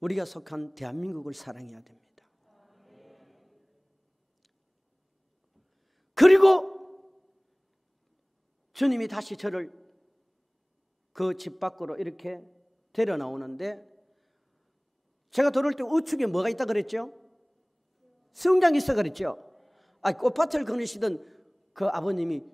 우리가 속한 대한민국을 사랑해야 됩니다. 그리고 주님이 다시 저를 그 집 밖으로 이렇게 데려 나오는데 제가 들어올 때 우측에 뭐가 있다 그랬죠? 수영장이 있어 그랬죠? 아, 꽃밭을 거느시던 그 아버님이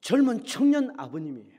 젊은 청년 아버님이에요.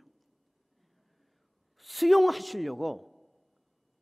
수용하시려고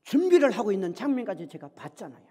준비를 하고 있는 장면까지 제가 봤잖아요.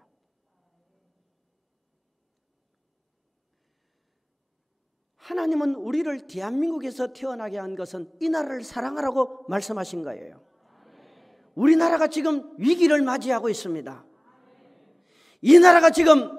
하나님은 우리를 대한민국에서 태어나게 한 것은 이 나라를 사랑하라고 말씀하신 거예요. 우리나라가 지금 위기를 맞이하고 있습니다. 이 나라가 지금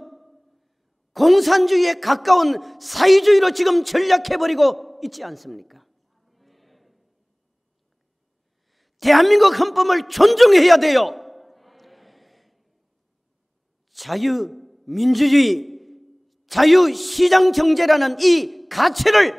공산주의에 가까운 사회주의로 지금 전략해버리고 있지 않습니까? 대한민국 헌법을 존중해야 돼요. 자유민주주의, 자유시장 경제라는 이 가치를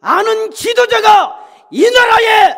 아는 지도자가 이 나라의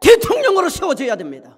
대통령으로 세워져야 됩니다.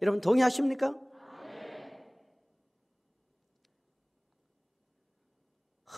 여러분 동의하십니까?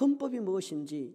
헌법이 무엇인지,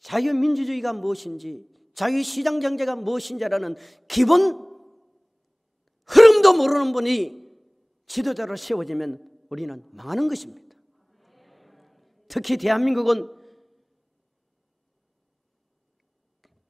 자유민주주의가 무엇인지, 자유시장 경제가 무엇인지라는 기본 흐름도 모르는 분이 지도자로 세워지면 우리는 망하는 것입니다. 특히 대한민국은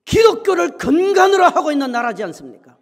기독교를 근간으로 하고 있는 나라지 않습니까?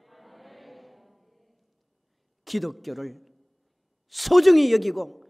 기독교를 소중히 여기고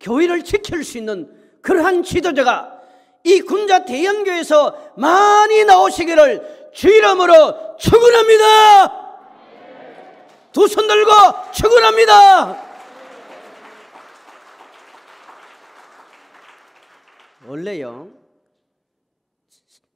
교회를 지킬 수 있는 그러한 지도자가 이 군자 대연교에서 많이 나오시기를 주 이름으로 축원합니다. 두 손 들고 축원합니다. 원래요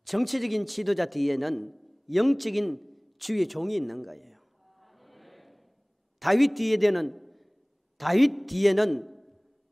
정치적인 지도자 뒤에는 영적인 주의 종이 있는 거예요. 다윗 뒤에는 다윗 뒤에는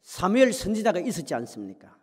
사무엘 선지자가 있었지 않습니까?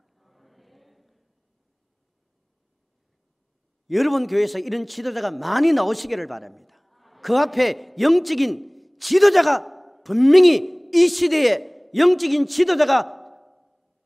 여러분 교회에서 이런 지도자가 많이 나오시기를 바랍니다. 그 앞에 영적인 지도자가 분명히 이 시대에 영적인 지도자가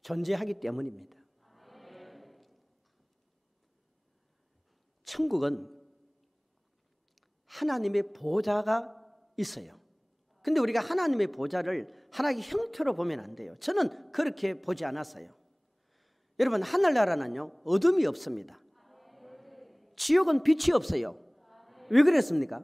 존재하기 때문입니다. 천국은 하나님의 보좌가 있어요. 근데 우리가 하나님의 보좌를 하나의 형태로 보면 안 돼요. 저는 그렇게 보지 않았어요. 여러분, 하늘나라는요, 어둠이 없습니다. 지옥은 빛이 없어요. 왜 그랬습니까?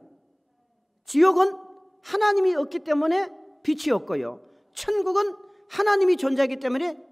지옥은 하나님이 없기 때문에 빛이 없고요. 천국은 하나님이 존재하기 때문에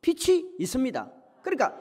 빛이 있습니다. 그러니까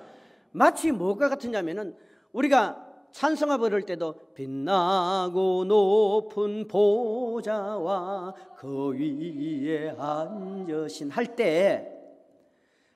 마치 뭐가 같으냐면은 우리가 찬송하 부를 때도 빛나고 높은 보좌와 그 위에 앉으신 할 때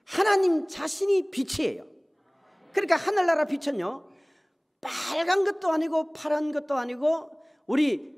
하나님 자신이 빛이에요. 그러니까 하늘나라 빛은요 빨간 것도 아니고 파란 것도 아니고 우리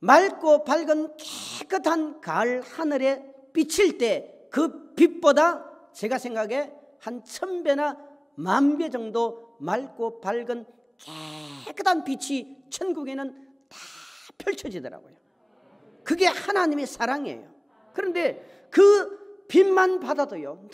맑고 밝은 깨끗한 가을 하늘에 비칠 때 그 빛보다 제가 생각에 한 천배나 만 배 정도 맑고 밝은 깨끗한 빛이 천국에는 다 펼쳐지더라고요. 그게 하나님의 사랑이에요. 그런데 그 빛만 받아도요,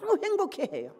너무 행복해해요.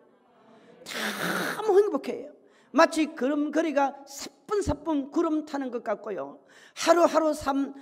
너무 행복해요. 마치 구름거리가 사뿐사뿐 구름 타는 것 같고요. 하루하루 삶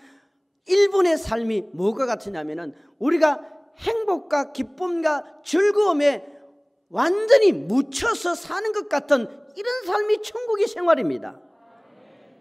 1분의 삶이 뭐가 같으냐면은 우리가 행복과 기쁨과 즐거움에 완전히 묻혀서 사는 것 같은 이런 삶이 천국의 생활입니다.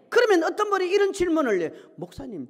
그러면 어떤 분이 이런 질문을 해 목사님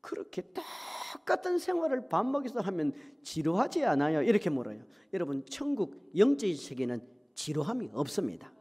그렇게 똑같은 생활을 반복해서 하면 지루하지 않아요? 이렇게 물어요. 여러분 천국 영적인 세계는 지루함이 없습니다.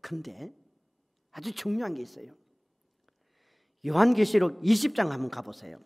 근데 아주 중요한 게 있어요. 요한계시록 20장 한번 가보세요.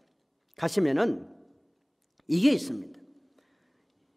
가시면은 이게 있습니다.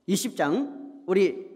20장 우리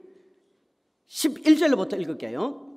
11절부터 읽을게요.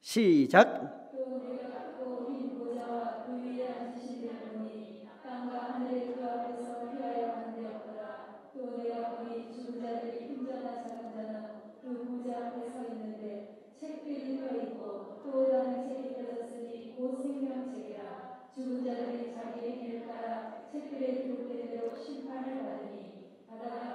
시작.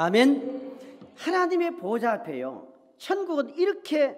아멘. 하나님의 보좌 앞에요. 천국은 이렇게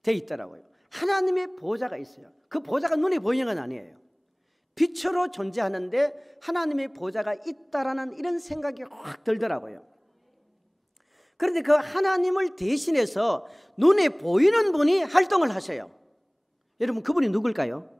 돼 있더라고요. 하나님의 보좌가 있어요. 그 보좌가 눈에 보이는 건 아니에요. 빛으로 존재하는데 하나님의 보좌가 있다라는 이런 생각이 확 들더라고요. 그런데 그 하나님을 대신해서 눈에 보이는 분이 활동을 하셔요. 여러분 그분이 누굴까요?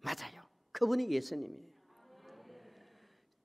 맞아요. 그분이 예수님이에요.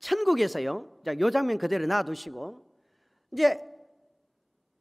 천국에서요. 자, 요 장면 그대로 놔두시고 이제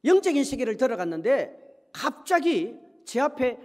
영적인 세계를 들어갔는데 갑자기 제 앞에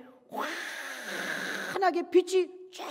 환하게 빛이 쫙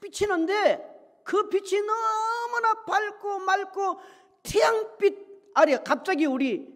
비치는데 그 빛이 너무나 밝고 맑고 태양빛 아래 갑자기 우리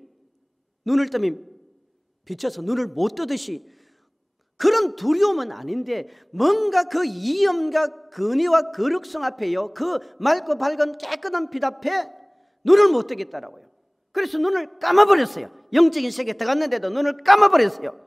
눈을 뜨면 비쳐서 눈을 못 뜨듯이 그런 두려움은 아닌데 뭔가 그 이염과 근위와 거룩성 앞에요 그 맑고 밝은 깨끗한 빛 앞에 눈을 못 뜨겠다라고요 그래서 눈을 감아버렸어요. 영적인 세계에 들어갔는데도 눈을 감아버렸어요.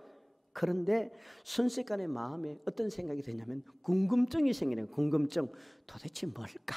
그런데 순식간에 마음에 어떤 생각이 드냐면 궁금증이 생기는 궁금증. 도대체 뭘까?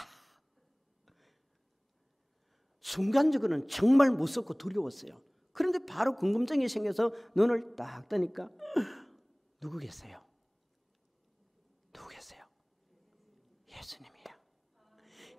순간적으로는 정말 무섭고 두려웠어요. 그런데 바로 궁금증이 생겨서 눈을 딱 뜨니까 누구 계세요? 누구 계세요? 예수님이요.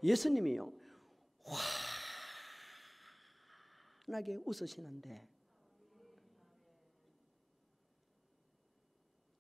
예수님이요. 와. 환하게 웃으시는데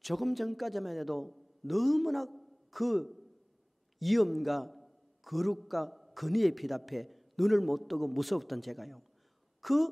조금 전까지만 해도 너무나 그 위험과 거룩과 근위의 빛 앞에 눈을 못 뜨고 무서웠던 제가요. 그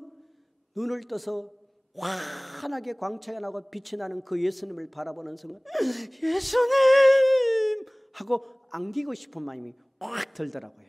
눈을 떠서 환하게 광채가 나고 빛이 나는 그 예수님을 바라보는 순간 예수님 하고 안기고 싶은 마음이 확 들더라고요.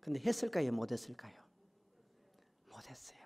근데 했을까요? 못했을까요? 못했어요.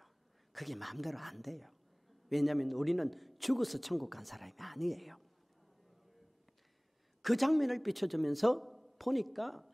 그게 마음대로 안 돼요. 왜냐하면 우리는 죽어서 천국 간 사람이 아니에요. 그 장면을 비춰주면서 보니까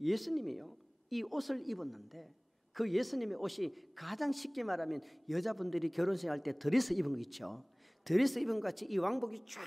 예수님이요. 이 옷을 입었는데 그 예수님의 옷이 가장 쉽게 말하면 여자분들이 결혼식 할 때 드레스 입은 거 있죠. 드레스 입은 것 같이 이 왕복이 쫙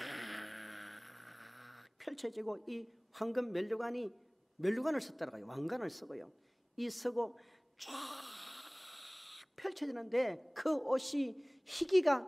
펼쳐지고 이 황금 멜류관이 멜류관을 썼더라고요. 왕관을 쓰고요. 이 쓰고 쫙 펼쳐지는데 그 옷이 희기가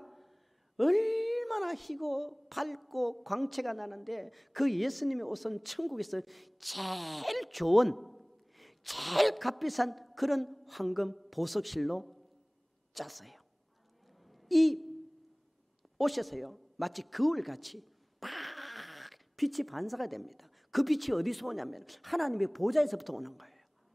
얼마나 희고 밝고 광채가 나는데 그 예수님의 옷은 천국에서 제일 좋은 제일 값비싼 그런 황금 보석실로 짰어요. 이 옷에서요 마치 거울같이 팍 빛이 반사가 됩니다. 그 빛이 어디서 오냐면 하나님의 보좌에서부터 오는 거예요.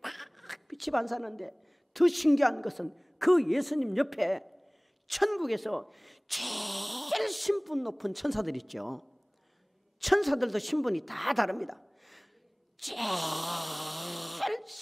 팍 빛이 반사하는데 더 신기한 것은 그 예수님 옆에 천국에서 제일 신분 높은 천사들 있죠. 천사들도 신분이 다 다릅니다. 제일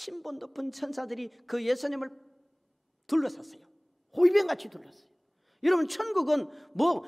신분 높은 천사들이 그 예수님을 둘러쌌어요. 호위병같이 둘렀어요. 여러분 천국은 뭐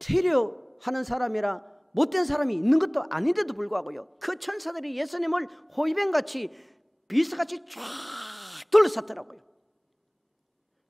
태려하는 사람이라 못된 사람이 있는 것도 아닌데도 불구하고요. 그 천사들이 예수님을 호위병같이 비스같이 쫙 둘러쌌더라고요.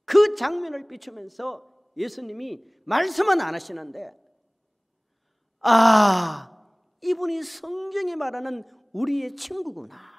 그 장면을 비추면서 예수님이 말씀은 안 하시는데 아 이분이 성경이 말하는 우리의 친구구나.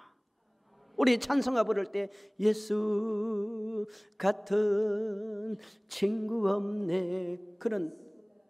우리 찬송가 부를 때 예수 같은 친구 없네 그런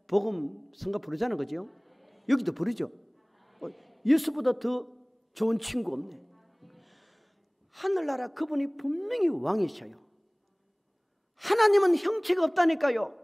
복음 성가 부르자는 거죠. 여기도 부르죠. 어, 예수보다 더 좋은 친구 없네. 하늘나라 그분이 분명히 왕이셔요. 하나님은 형체가 없다니까요.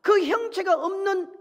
그 형체가 없는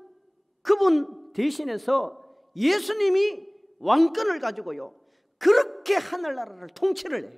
그분 대신해서 예수님이 왕권을 가지고요. 그렇게 하늘나라를 통치를 해요.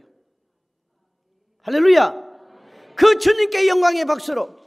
할렐루야. 그 주님께 영광의 박수로.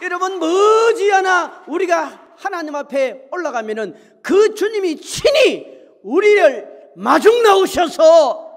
여러분 머지않아 우리가 하나님 앞에 올라가면은 그 주님이 친히 우리를 마중 나오셔서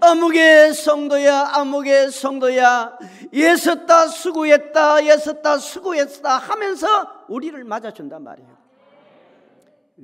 아무개 성도야 아무개 성도야 예섰다 수고했다 예섰다 수고했다 하면서 우리를 맞아준단 말이에요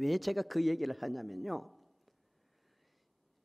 왜 제가 그 얘기를 하냐면요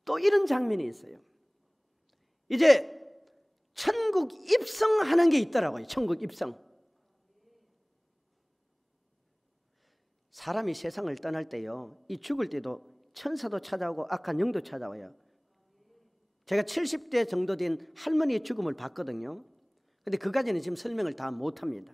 또 이런 장면이 있어요 이제 천국 입성하는 게 있더라고요 천국 입성 사람이 세상을 떠날 때요 이 죽을 때도 천사도 찾아오고 악한 영도 찾아와요 제가 70대 정도 된 할머니의 죽음을 봤거든요. 근데 그까지는 지금 설명을 다 못합니다.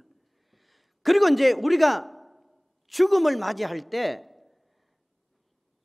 그리고 이제 우리가 죽음을 맞이할 때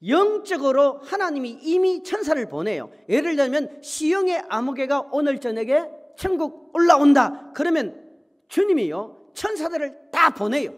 영적으로 하나님이 이미 천사를 보내요. 예를 들면 시영의 아무개가 오늘 저녁에 천국 올라온다. 그러면 주님이요 천사들을 다 보내요.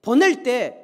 보낼 때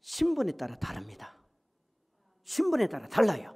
신분에 따라 다릅니다. 신분에 따라 달라요.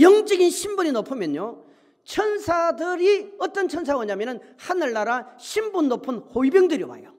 영적인 신분이 높으면요. 천사들이 어떤 천사가 오냐면은 하늘나라 신분 높은 호위병들이 와요.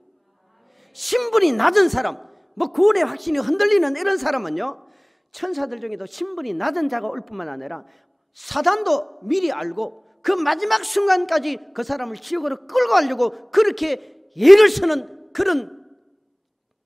신분이 낮은 사람, 뭐 구원의 확신이 흔들리는 이런 사람은요. 천사들 중에도 신분이 낮은 자가 올 뿐만 아니라 사단도 미리 알고 그 마지막 순간까지 그 사람을 지옥으로 끌고 가려고 그렇게 예를 쓰는 그런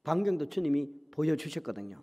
광경도 주님이 보여주셨거든요.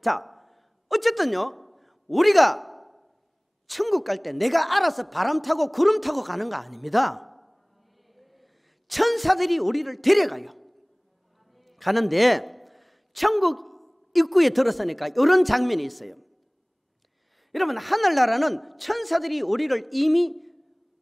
자, 어쨌든요, 우리가 천국 갈 때 내가 알아서 바람 타고 구름 타고 가는 거 아닙니다. 천사들이 우리를 데려가요. 가는데 천국 입구에 들어서니까 이런 장면이 있어요. 여러분 하늘나라는 천사들이 우리를 이미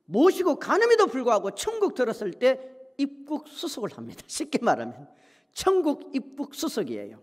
모시고 가는에도 불구하고 천국 들었을 때 입국 수속을 합니다. 쉽게 말하면 천국 입국 수속이에요.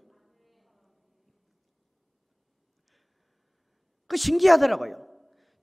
그 신기하더라고요.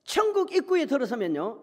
천국 입구에 들어서면요.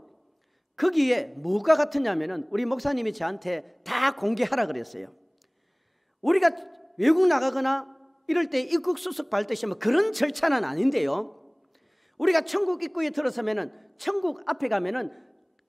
거기에 뭐가 같으냐면은 우리 목사님이 저한테 다 공개하라 그랬어요. 우리가 외국 나가거나 이럴 때 입국 수속 발듯이 뭐 그런 절차는 아닌데요. 우리가 천국 입구에 들어서면은 천국 앞에 가면은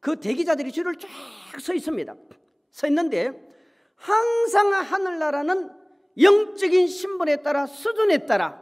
그 대기자들이 줄을 쫙 서 있습니다. 서 있는데 항상 하늘나라는 영적인 신분에 따라 수준에 따라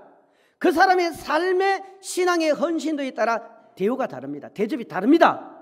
그 사람의 삶의 신앙의 헌신도에 따라 대우가 다릅니다. 대접이 다릅니다.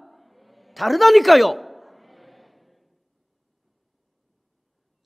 다르다니까요.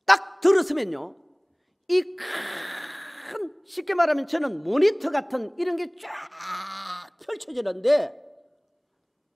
딱 들었으면요. 이 큰 쉽게 말하면 저는 모니터 같은 이런 게 쫙 펼쳐지는데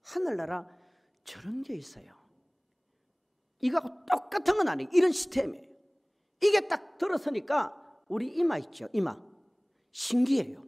하늘나라 저런 게 있어요. 이거하고 똑같은 건 아니에요. 이런 시스템이에요. 이게 딱 들어서니까 우리 이마 있죠. 이마. 신기해요.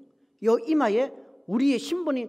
요 이마에 우리의 신분이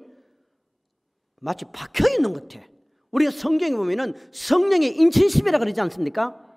마치 박혀 있는 것 같아. 우리가 성경에 보면은 성령의 인친심이라 그러지 않습니까?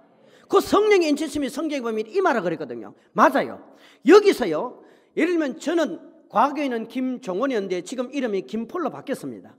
그 성령의 인친심이 성경에 보면 이마라 그랬거든요. 맞아요. 여기서요. 예를 들면 저는 과거에는 김종원이었는데 지금 이름이 김폴로 바뀌었습니다.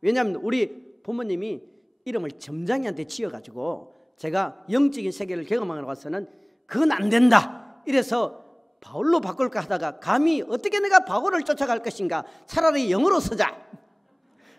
왜냐하면 우리 부모님이 이름을 점장이한테 지어가지고 제가 영적인 세계를 경험하러 가서는 그건 안 된다. 이래서 바울로 바꿀까 하다가 감히 어떻게 내가 바울을 쫓아갈 것인가 차라리 영어로 쓰자.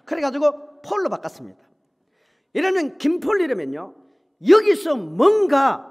그래가지고 폴로 바꿨습니다. 이러면 김폴 이러면요. 여기서 뭔가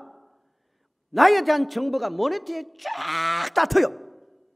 나에 대한 정보가 모니터에 쫙 닿아요.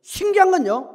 신기한 건요.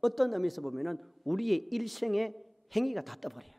어떤 의미에서 보면은 우리의 일생의 행위가 다 떠버려요.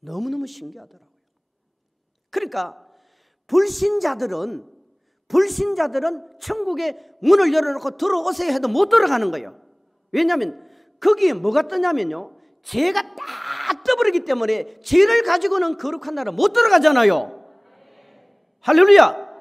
너무너무 신기하더라고요. 그러니까 불신자들은 불신자들은 천국의 문을 열어놓고 들어오세요 해도 못 들어가는 거예요. 왜냐하면 거기에 뭐가 뜨냐면요. 죄가 딱 떠버리기 때문에 죄를 가지고는 거룩한 나라 못 들어가잖아요. 할렐루야.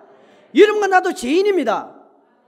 여러분과 나도 죄인입니다.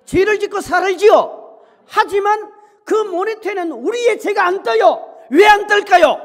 죄를 짓고 살을지요. 하지만 그 모니터에는 우리의 죄가 안 떠요. 왜안 뜰까요?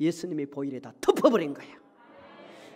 예수님이 보일에 다 덮어버린 거야.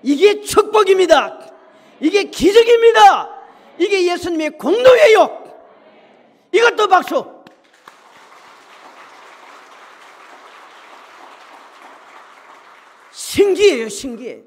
이게 축복입니다. 이게 기적입니다. 이게 예수님의 공로예요. 이것도 박수. 신기해요, 신기해.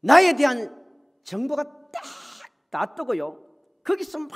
나에 대한 정보가 딱 놔두고요. 거기서 막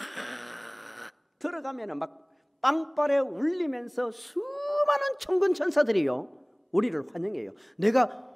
들어가면 막 빵빠레 울리면서 수많은 천군 천사들이요. 우리를 환영해요. 내가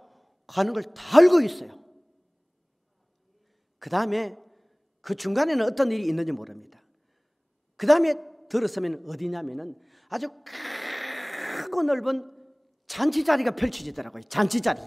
가는 걸 다 알고 있어요. 그 다음에 그 중간에는 어떤 일이 있는지 모릅니다. 그 다음에 들어서면 어디냐면은 아주 크고 넓은 잔치 자리가 펼쳐지더라고요. 잔치 자리.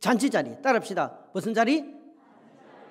잔치 자리. 따라합시다. 무슨 자리?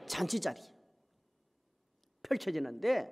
잔치 자리. 펼쳐지는데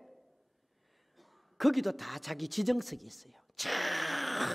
거기도 다 자기 지정석이 있어요. 저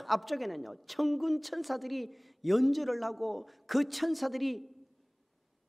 앞쪽에는요. 천군 천사들이 연주를 하고 그 천사들이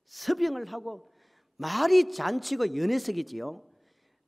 서병을 하고 말이 잔치고 연회석이지요.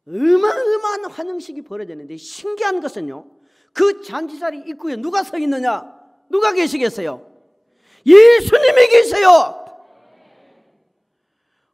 어마어마한 환영식이 벌어졌는데 신기한 것은요. 그 잔치 자리 입구에 누가 서 있느냐? 누가 계시겠어요? 예수님이 계세요.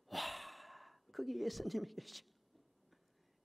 와, 거기 예수님이 계시.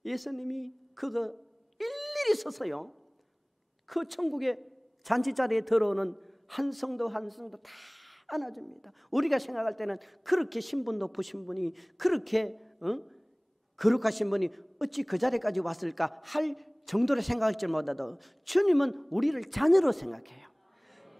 예수님이 그거 일일이 서서요. 그 천국의 잔치 자리에 들어오는 한 성도 한 성도 다 안아줍니다. 우리가 생각할 때는 그렇게 신분 높으신 분이 그렇게 어? 거룩하신 분이 어찌 그 자리까지 왔을까 할 정도로 생각할 줄 몰라도 주님은 우리를 자녀로 생각해요.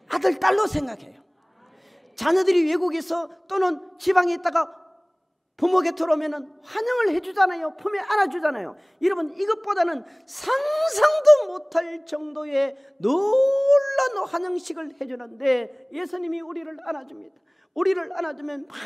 아들, 딸로 생각해요. 자녀들이 외국에서 또는 지방에 있다가 부모 곁으로 오면 환영을 해주잖아요. 품에 안아주잖아요. 여러분 이것보다는 상상도 못할 정도의 놀라운 환영식을 해주는데 예수님이 우리를 안아줍니다. 우리를 안아주면 막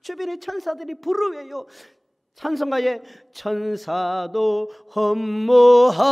주변의 천사들이 부르해요. 찬송가에 천사도 험모하겠네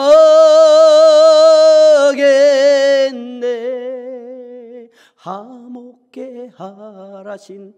하목게 하라신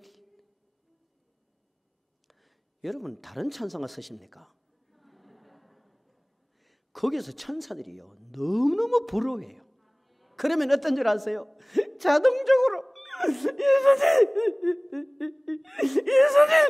여러분 다른 찬송가 쓰십니까? 거기서 천사들이요 너무너무 부러워해요 그러면 어떤 줄 아세요? 자동적으로 예수님 예수님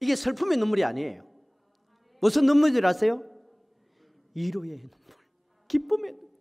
이게 슬픔의 눈물이 아니에요. 무슨 눈물줄 아세요? 위로의 눈물, 기쁨의 눈물.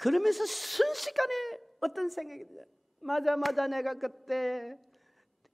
그러면서 순식간에 어떤 생각이 들어요. 맞아, 맞아. 내가 그때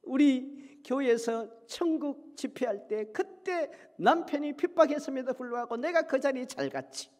우리 교회에서 천국 집회할 때 그때 남편이 핍박했음에도 불구하고 내가 그 자리에 잘 갔지.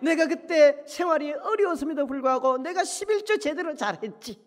내가 그때 생활이 어려웠음에도 불구하고 내가 11조 제대로 잘했지.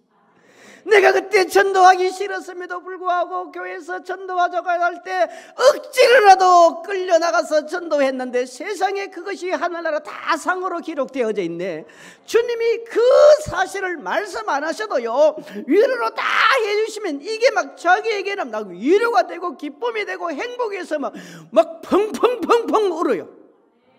내가 그때 전도하기 싫었음에도 불구하고 교회에서 전도하자고 할 때 억지로라도 끌려나가서 전도했는데 세상에 그것이 하늘나라 다 상으로 기록되어져 있네. 주님이 그 사실을 말씀 안 하셔도요. 위로로 다 해주시면 이게 막 자기에게는 막 위로가 되고 기쁨이 되고 행복해서 막, 막 펑펑펑펑 울어요.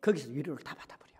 거기서 위로를 다 받아버려.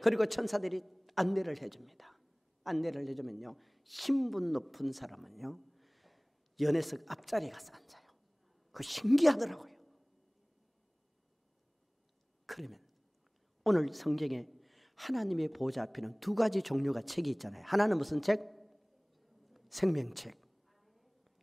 그리고 천사들이 안내를 해줍니다. 안내를 해주면요. 신분 높은 사람은요. 연애석 앞자리에 가서 앉아요. 그 신기하더라고요. 그러면 오늘 성경에 하나님의 보좌 앞에는 두 가지 종류가 책이 있잖아요. 하나는 무슨 책? 생명책.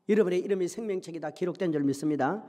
여러분의 이름이 생명책이다 기록된 줄 믿습니다.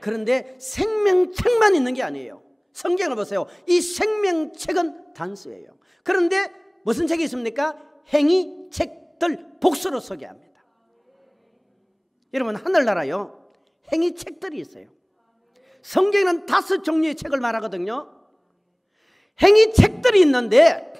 그런데 생명책만 있는 게 아니에요. 성경을 보세요. 이 생명책은 단수예요. 그런데 무슨 책이 있습니까? 행위 책들 복수로 소개합니다. 여러분 하늘나라요. 행위 책들이 있어요. 성경에는 다섯 종류의 책을 말하거든요. 행위 책들이 있는데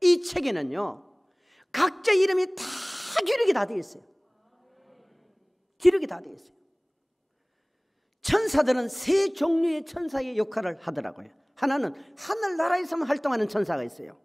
이 책에는요. 각자 이름이 다 기록이 다 되어 있어요. 기록이 다 되어 있어요. 천사들은 세 종류의 천사의 역할을 하더라고요. 하나는 하늘나라에서만 활동하는 천사가 있어요.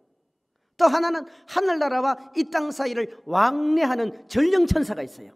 또 하나는 하늘나라와 이 땅 사이를 왕래하는 전령천사가 있어요.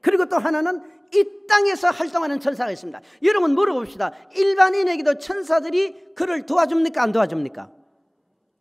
그리고 또 하나는 이 땅에서 활동하는 천사가 있습니다. 여러분 물어봅시다. 일반인에게도 천사들이 그를 도와줍니까? 안 도와줍니까?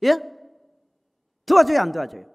예? 도와줘요? 안 도와줘요?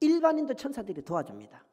일반인도 천사들이 도와줍니다.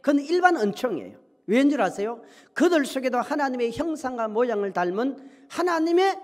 그건 일반 은총이에요. 왜인 줄 아세요? 그들 속에도 하나님의 형상과 모양을 닮은 하나님의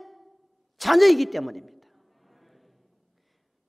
자녀이기 때문입니다.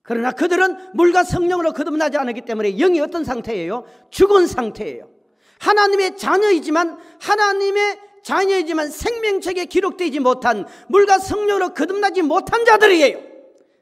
그러나 그들은 물과 성령으로 거듭나지 않았기 때문에 영이 어떤 상태예요? 죽은 상태예요. 하나님의 자녀이지만 하나님의 자녀이지만 생명책에 기록되지 못한 물과 성령으로 거듭나지 못한 자들이에요.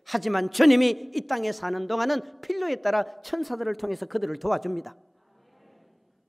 하지만 주님이 이 땅에 사는 동안은 필요에 따라 천사들을 통해서 그들을 도와줍니다.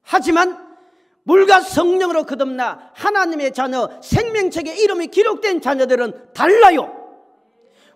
하지만 물과 성령으로 거듭나 하나님의 자녀 생명책에 이름이 기록된 자녀들은 달라요.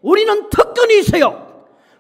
우리는 특권이 있어요.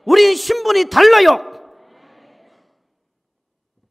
우리 신분이 달라요.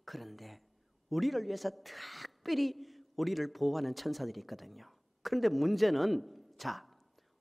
그런데 우리를 위해서 특별히 우리를 보호하는 천사들이 있거든요. 그런데 문제는 자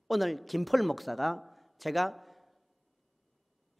오늘 김폴 목사가 제가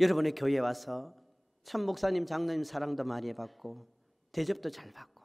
여러분의 교회에 와서 참 목사님 장로님 사랑도 많이 받고 대접도 잘 받고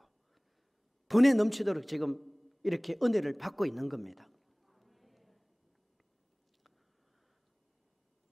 분에 넘치도록 지금 이렇게 은혜를 받고 있는 겁니다.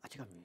아직 자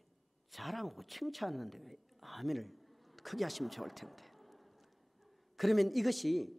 랑하고 칭찬하는데 왜 아멘을 크게 하시면 좋을 텐데. 그러면 이것이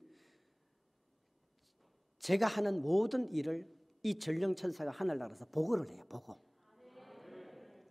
제가 하는 모든 일을 이 전령천사가 하늘나라에서 보고를 해요. 보고.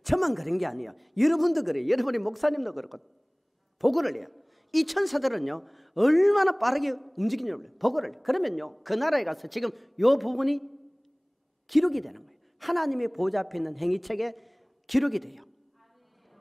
저만 그런 게 아니에요. 여러분도 그래요. 여러분의 목사님도 그렇고 보고를 해요. 이 천사들은요 얼마나 빠르게 움직이냐고 보고를. 그러면요 그 나라에 가서 지금 요 부분이 기록이 되는 거예요. 하나님의 보좌 앞에 있는 행위책에 기록이 돼요.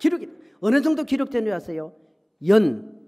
기록이 어느 정도 기록되는 아세요? 연,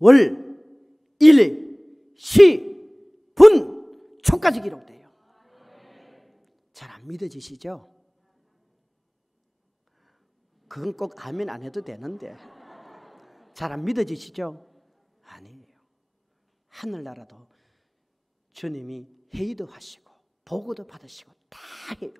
월, 일, 시, 분, 초까지 기록돼요. 잘 안 믿어지시죠? 그건 꼭 아멘 안 해도 되는데 잘 안 믿어지시죠? 아니에요. 하늘나라도 주님이 회의도 하시고 보고도 받으시고 다 해요.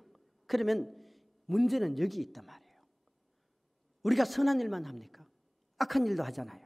그러면 문제는 여기 있단 말이에요. 우리가 선한 일만 합니까? 악한 일도 하잖아요.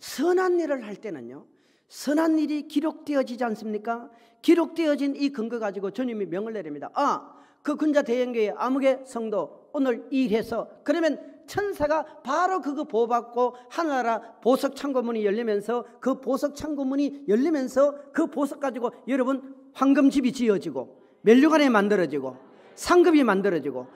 선한 일을 할 때는요. 선한 일이 기록되어지지 않습니까? 기록되어진 이 근거 가지고 주님이 명을 내립니다. 아, 그 군자 대형교회 아무개 성도 오늘 일해서 그러면 천사가 바로 그거 보호받고 하나라 보석 창고문이 열리면서 그 보석 창고문이 열리면서 그 보석 가지고 여러분 황금집이 지어지고 멸류관이 만들어지고 상급이 만들어지고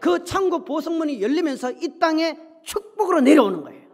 그 창고 보석문이 열리면서 이 땅에 축복으로 내려오는 거예요.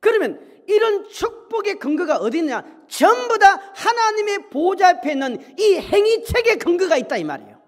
그러면 이런 축복의 근거가 어디 있냐? 전부 다 하나님의 보좌 앞에 있는 이 행위책의 근거가 있다 이 말이에요.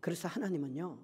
그래서 하나님은요.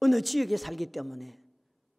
어느 지역에 살기 때문에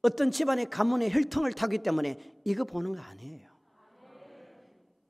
어떤 집안의 가문의 혈통을 타기 때문에 이거 보는 거 아니에요.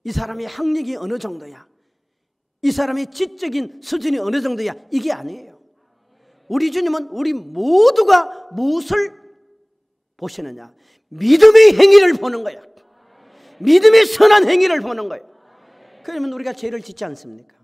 이 사람의 학력이 어느 정도야. 이 사람의 지적인 수준이 어느 정도야 이게 아니에요. 우리 주님은 우리 모두가 무엇을 보시느냐? 믿음의 행위를 보는 거야. 믿음의 선한 행위를 보는 거예요. 그러면 우리가 죄를 짓지 않습니까?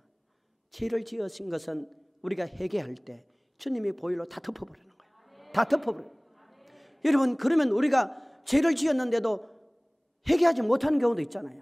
죄를 지으신 것은 우리가 회개할 때 주님이 보일로 다 덮어버리는 거예요. 다 덮어버려요. 여러분 그러면 우리가 죄를 지었는데도 회개하지 못하는 경우도 있잖아요.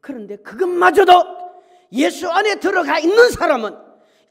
그런데 그것마저도 예수 안에 들어가 있는 사람은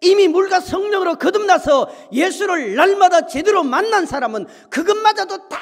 이미 물과 성령으로 거듭나서 예수를 날마다 제대로 만난 사람은 그것마저도 다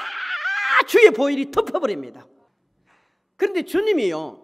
주의 보일이 덮어버립니다. 그런데 주님이요,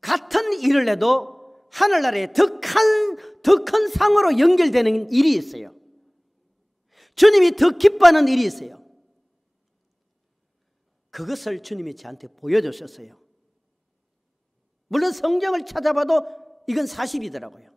같은 일을 해도 하늘나라에 더 큰, 더 큰 상으로 연결되는 일이 있어요. 주님이 더 기뻐하는 일이 있어요. 그것을 주님이 저한테 보여주셨어요. 물론 성경을 찾아봐도 이건 사실이더라고요.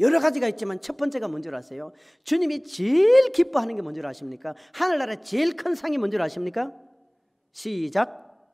여러 가지가 있지만 첫 번째가 뭔지 아세요? 주님이 제일 기뻐하는 게 뭔지 아십니까? 하늘나라 제일 큰 상이 뭔지 아십니까? 시작.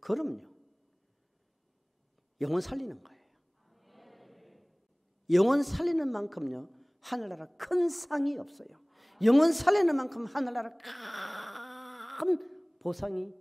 그럼요. 영혼 살리는 거예요. 영혼 살리는 만큼요. 하늘나라 큰 상이 없어요. 영혼 살리는 만큼 하늘나라 큰 보상이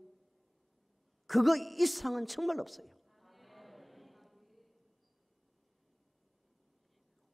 그거 이상은 정말 없어요.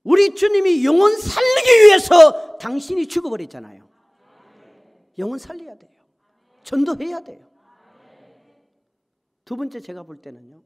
우리 주님이 영혼 살리기 위해서 당신이 죽어버렸잖아요. 영혼 살려야 돼요. 전도해야 돼요. 두 번째 제가 볼 때는요.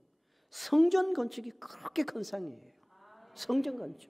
성전 건축이 그렇게 큰 상이에요. 성전 건축.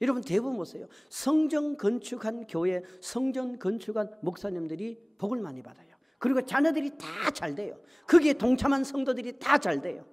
여러분 대부분 보세요. 성전 건축한 교회, 성전 건축한 목사님들이 복을 많이 받아요. 그리고 자녀들이 다 잘 돼요. 거기에 동참한 성도들이 다 잘 돼요.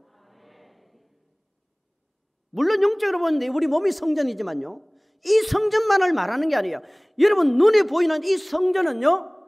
물론 영적으로 보는데 우리 몸이 성전이지만요. 이 성전만을 말하는 게 아니에요. 여러분 눈에 보이는 이 성전은요.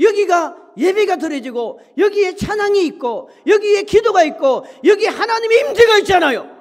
여기가 예배가 드려지고 여기에 찬양이 있고 여기에 기도가 있고 여기 하나님의 임재가 있잖아요.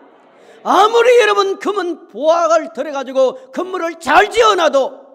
아무리 여러분 금은 보화를 들어가지고 건물을 잘 지어놔도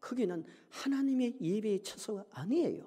거기는 하나님의 예배의 처소가 아니에요.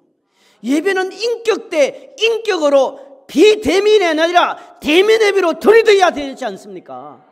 예배는 인격대 인격으로 비대민이 아니라 대민 예배로 들이대야 되지 않습니까?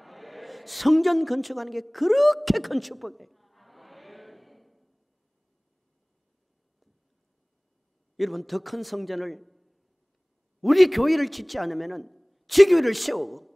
성전 건축하는 게 그렇게 큰 축복이에요. 여러분 더 큰 성전을 우리 교회를 짓지 않으면은 지교회를 세우고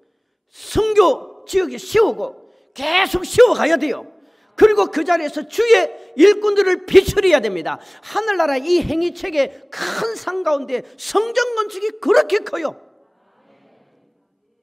성교 지역에 세우고 계속 세워가야 돼요. 그리고 그 자리에서 주의 일꾼들을 비춰야 됩니다. 하늘나라 이 행위책의 큰 상 가운데 성전 건축이 그렇게 커요.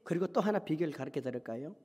그리고 또 하나 비결 가르쳐 드릴까요?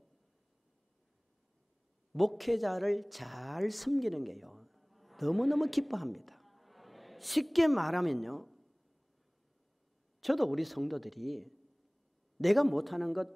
목회자를 잘 섬기는 게요. 너무너무 기뻐합니다. 쉽게 말하면요. 저도 우리 성도들이 내가 못하는 것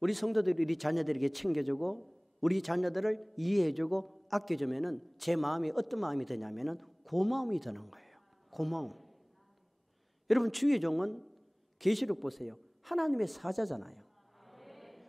우리 성도들이 우리 자녀들에게 챙겨주고 우리 자녀들을 이해해주고 아껴주면은 제 마음이 어떤 마음이 드냐면은 고마움이 드는 거예요. 고마움. 여러분 주의 종은 계시록 보세요. 하나님의 사자잖아요.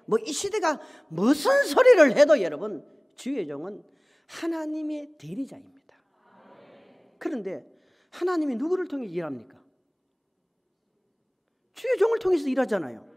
뭐 이 시대가 무슨 소리를 해도 여러분 주의 종은 하나님의 대리자입니다. 그런데 하나님이 누구를 통해 일합니까? 주의 종을 통해서 일하잖아요.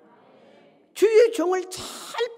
주의 종을 잘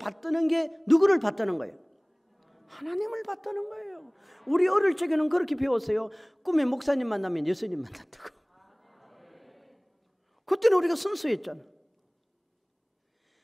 받드는 게 누구를 받드는 거예요? 하나님을 받드는 거예요. 우리 어릴 적에는 그렇게 배웠어요. 꿈에 목사님 만나면 예수님 만난다고. 그때는 우리가 순수했잖아.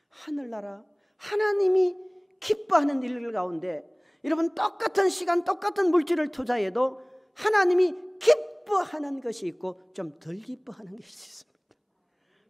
하늘나라 하나님이 기뻐하는 일 가운데 여러분 똑같은 시간 똑같은 물질을 투자해도 하나님이 기뻐하는 것이 있고 좀 덜 기뻐하는 것이 있습니다.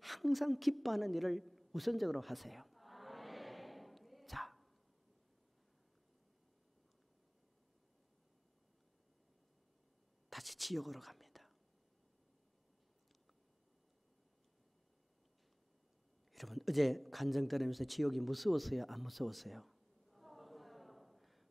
항상 기뻐하는 일을 우선적으로 하세요. 자. 다시 지옥으로 갑니다. 여러분 어제 간증 들으면서 지옥이 무서웠어요? 안 무서웠어요?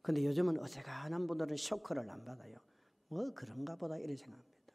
근데 요즘은 어제간한 분들은 쇼크를 안 받아요. 뭐 그런가 보다 이렇게 생각합니다.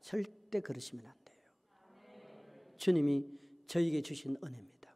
절대 그러시면 안 돼요. 주님이 저에게 주신 은혜입니다.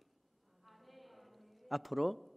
앞으로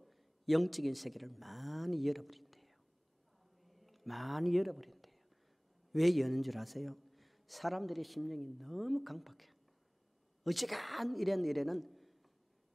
영적인 세계를 많이 열어버린대요. 많이 열어버린대요. 왜 여는 줄 아세요? 사람들의 심령이 너무 강박해. 어지간 이런 일에는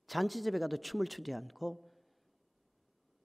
잔치집에 가도 춤을 추지 않고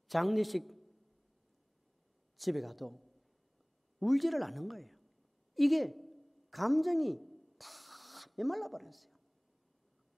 장례식 집에 가도 울지를 않는 거예요. 이게 감정이 다 메말라 버렸어요.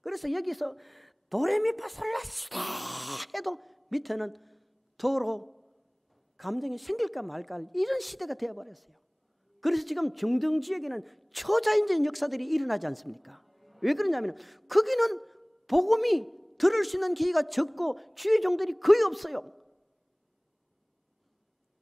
그래서 여기서 도레미파솔라시다 해도 밑에는 도로 감정이 생길까 말까 이런 시대가 되어버렸어요. 그래서 지금 중등 지역에는 초자연적인 역사들이 일어나지 않습니까? 왜 그러냐면 거기는 복음이 들을 수 있는 기회가 적고 주의 종들이 거의 없어요.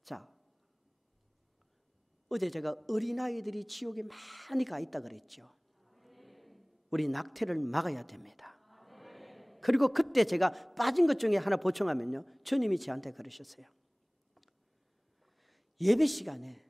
자, 어제 제가 어린아이들이 지옥에 많이 가 있다 그랬죠. 우리 낙태를 막아야 됩니다. 그리고 그때 제가 빠진 것 중에 하나 보충하면요. 주님이 저한테 그러셨어요. 예배 시간에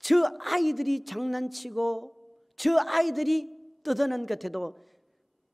저 아이들이 장난치고 저 아이들이 떠드는 곁에도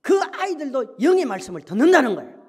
그 아이들도 영의 말씀을 듣는다는 거예요.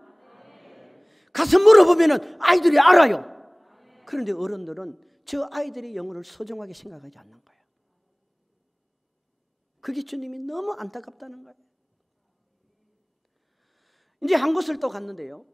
가서 물어보면 아이들이 알아요. 그런데 어른들은 저 아이들의 영혼을 소중하게 생각하지 않는 거예요. 그게 주님이 너무 안타깝다는 거예요. 이제 한 곳을 또 갔는데요.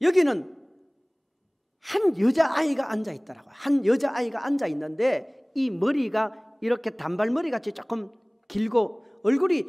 여기는 한 여자아이가 앉아 있더라고요. 한 여자아이가 앉아 있는데 이 머리가 이렇게 단발머리 같이 조금 길고 얼굴이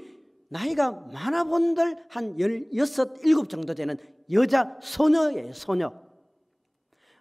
나이가 많아 본들 한 16, 7 정도 되는 여자 소녀예요, 소녀.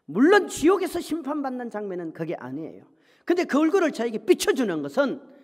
물론 지옥에서 심판받는 장면은 그게 아니에요. 근데 그 얼굴을 저에게 비춰주는 것은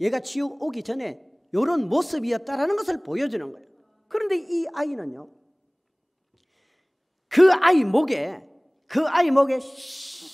얘가 지옥 오기 전에 이런 모습이었다라는 것을 보여주는 거예요. 그런데 이 아이는요, 그 아이 목에, 그 아이 목에 시커먼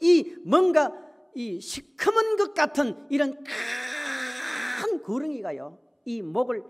이 뭔가 이 시커먼 것 같은 이런 큰 구렁이가요, 이 목을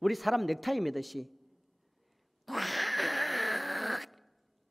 우리 사람 넥타이 매듯이 꽉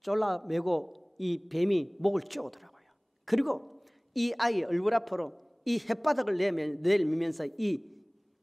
졸라매고 이 뱀이 목을 쪼더라고요. 그리고 이 아이 얼굴 앞으로 이 햇바닥을 내밀면서 이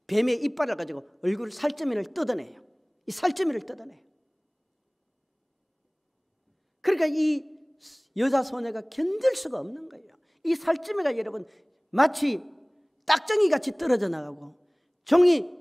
뱀의 이빨을 가지고 얼굴 살점이를 뜯어내요. 이 살점이를 뜯어내요. 그러니까 이 여자 소녀가 견딜 수가 없는 거예요. 이 살점이가 여러분 마치 딱정이 같이 떨어져 나가고 종이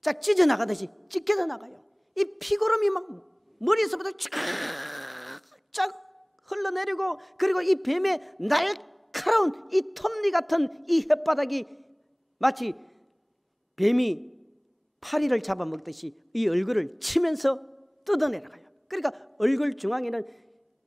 쫙 찢어 나가듯이 찢겨져 나가요. 이 피구름이 막 머리에서부터 쫙쫙 흘러내리고 그리고 이 뱀의 날 카로운 이 톱니 같은 이 햇바닥이 마치 뱀이 파리를 잡아먹듯이 이 얼굴을 치면서 뜯어내려가요. 그러니까 얼굴 중앙에는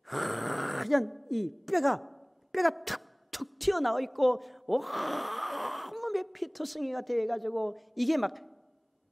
하얀 이 뼈가 뼈가 툭툭 튀어나와 있고 온몸에 피투성이가 돼가지고 이게 막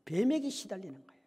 뱀에게 시달리는 거예요.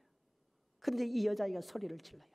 그런데 이 여자아이가 소리를 질러요.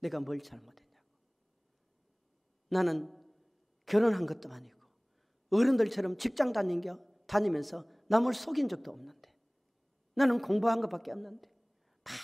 내가 뭘 잘못했냐고. 나는 결혼한 것도 아니고 어른들처럼 직장 다니며 다니면서 남을 속인 적도 없는데 나는 공부한 것밖에 없는데 다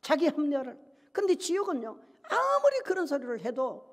자기 합리화를 근데 지옥은요 아무리 그런 소리를 해도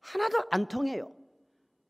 하나도 안 통해요.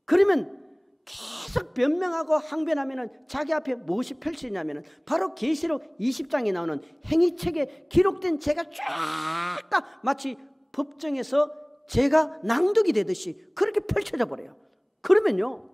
그러면 계속 변명하고 항변하면 자기 앞에 무엇이 펼치냐면 바로 계시록 20장에 나오는 행위책에 기록된 죄가 쫙 다 마치 법정에서 제가 낭독이 되듯이 그렇게 펼쳐져 버려요. 그러면요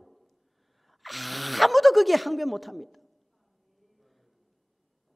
아무도 그게 항변 못 합니다.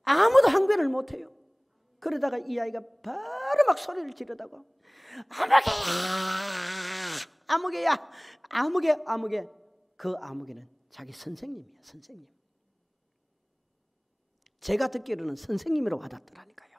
아무도 항변을 못 해요. 그러다가 이 아이가 바로 막 소리를 지르다고 아무개야 아무개야 아무개 아무개 그 아무개는 자기 선생님이야 선생님 제가 듣기로는 선생님으로 와닿더라니까요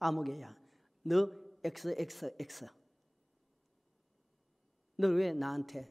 아무개야 너 XXX 너 왜 나한테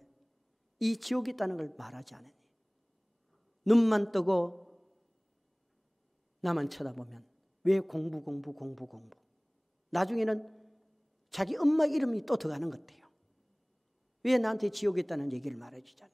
이 지옥이 있다는 걸 말하지 않았니? 눈만 뜨고 나만 쳐다보면 왜 공부 공부 공부 공부? 나중에는 자기 엄마 이름이 또 들어가는 것 같아요. 왜 나한테 지옥에 있다는 얘기를 말해주잖아요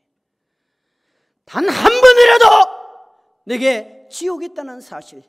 단한 번이라도 내게 지옥에 있다는 사실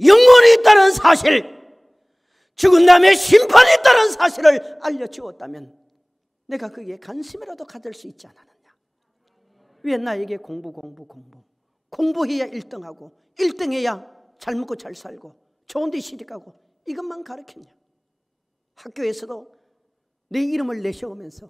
영원히 있다는 사실 죽은 다음에 심판이 있다는 사실을 알려주었다면 내가 거기에 관심이라도 가질 수 있지 않았느냐? 왜 나에게 공부 공부 공부? 공부해야 1등하고 1등해야 잘 먹고 잘 살고 좋은 데 시집가고 이것만 가르쳤냐? 학교에서도 내 이름을 내세우면서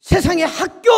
세상의 학교!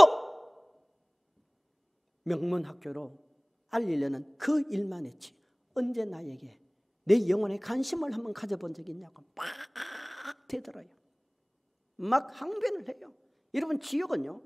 명문 학교로 알리려는 그 일만 했지. 언제 나에게 내 영혼에 관심을 한번 가져본 적이 있냐고 막 되더라요 막 항변을 해요 여러분 지옥은요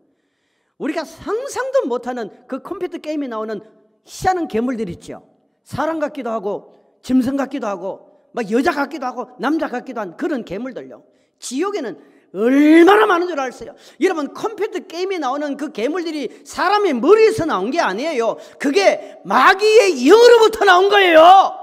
우리가 상상도 못하는 그 컴퓨터 게임에 나오는 희한한 괴물들 있죠 사람 같기도 하고 짐승 같기도 하고 막 여자 같기도 하고 남자 같기도 한 그런 괴물들요. 지옥에는 얼마나 많은 줄 아세요? 여러분 컴퓨터 게임에 나오는 그 괴물들이 사람의 머리에서 나온 게 아니에요. 그게 마귀의 영으로부터 나온 거예요.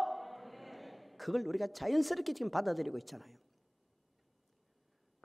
그걸 우리가 자연스럽게 지금 받아들이고 있잖아요.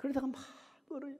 그러다가 막 울어요.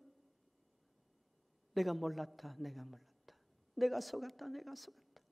내가 몰랐다. 내가 몰랐다. 내가 속았다. 내가 속았다.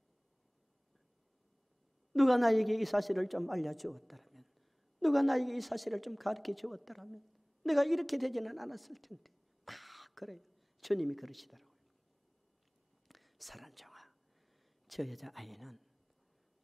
누가 나에게 이 사실을 좀 알려주었다면, 누가 나에게 이 사실을 좀 가르쳐 주었다면, 내가 이렇게 되지는 않았을 텐데. 아, 그래요. 주님이 그러시더라고요. 사랑정아, 저 여자 아이는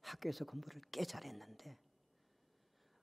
학교에서 공부를 꽤 잘했는데,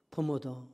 부모도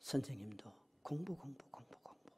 선생님도 공부, 공부, 공부, 공부,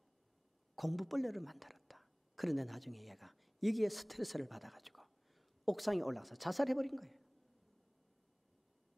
공부벌레를 만들었다. 그런데 나중에 얘가 여기에 스트레스를 받아가지고 옥상에 올라가서 자살해버린 거예요.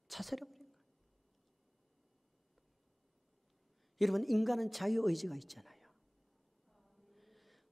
자살해버린 거예요. 여러분, 인간은 자유의지가 있잖아요.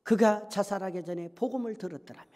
그가 자살하기 전에 복음을 들었더라면,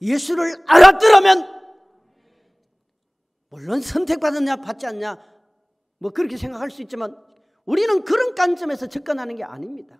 예수를 알았더라면, 물론 선택받았냐, 받지 않냐, 뭐 그렇게 생각할 수 있지만, 우리는 그런 관점에서 접근하는 게 아닙니다.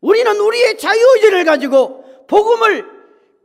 우리는 우리의 자유의지를 가지고 복음을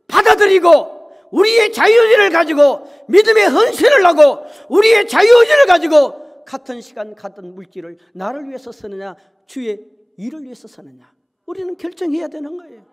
받아들이고 우리의 자유의지를 가지고 믿음의 헌신을 하고 우리의 자유의지를 가지고 같은 시간 같은 물질을 나를 위해서 쓰느냐 주의 일을 위해서 쓰느냐 우리는 결정해야 되는 거예요.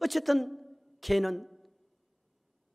어쨌든 걔는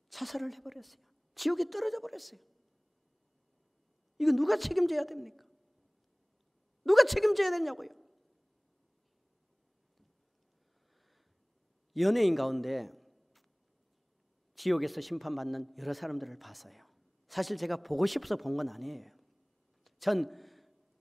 자살을 해버렸어요. 지옥에 떨어져 버렸어요. 이거 누가 책임져야 됩니까? 누가 책임져야 되냐고요? 연예인 가운데 지옥에서 심판받는 여러 사람들을 봤어요. 사실 제가 보고 싶어서 본 건 아니에요. 전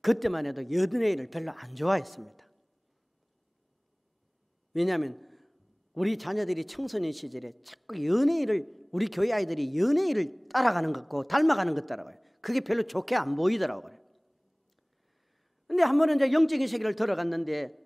그때만 해도 연예인을 별로 안 좋아했습니다. 왜냐하면 우리 자녀들이 청소년 시절에 자꾸 연예인을 우리 교회 아이들이 연예인을 따라가는 것 같고 닮아가는 것 따라가요. 그게 별로 좋게 안 보이더라고요. 근데 한 번은 이제 영적인 세계를 들어갔는데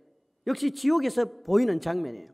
역시 지옥에서 보이는 장면이에요.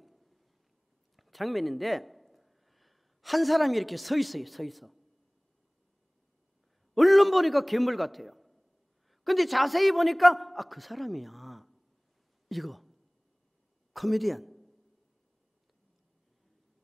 장면인데 한 사람이 이렇게 서 있어요. 서 있어. 얼른 보니까 괴물 같아요. 근데 자세히 보니까 아 그 사람이야. 이거 코미디언.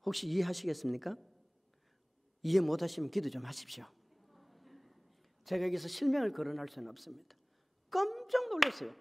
혹시 이해하시겠습니까? 이해 못하시면 기도 좀 하십시오. 제가 여기서 실명을 거론할 수는 없습니다. 깜짝 놀랐어요.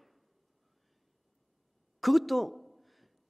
그것도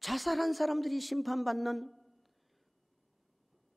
자살한 사람들이 심판받는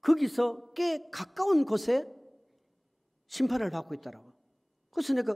거기서 꽤 가까운 곳에 심판을 받고 있더라고. 그래서 내가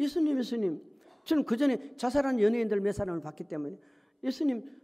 예수님, 예수님, 저는 그 전에 자살한 연예인들 몇 사람을 봤기 때문에 예수님,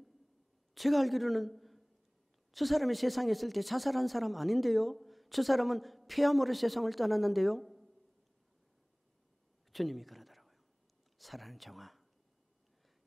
제가 알기로는 저 사람이 세상에 있을 때 자살한 사람 아닌데요. 저 사람은 폐암으로 세상을 떠났는데요. 주님이 그러더라고요. 사랑하는 정아,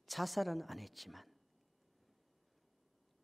자살은 안 했지만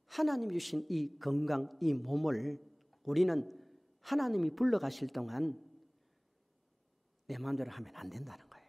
하나님 주신 이 건강, 이 몸을 우리는 하나님이 불러가실 동안 내 마음대로 하면 안 된다는 거예요.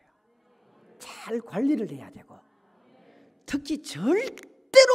잘 관리를 해야 되고 특히 절대로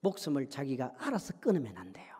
목숨을 자기가 알아서 끊으면 안 돼요.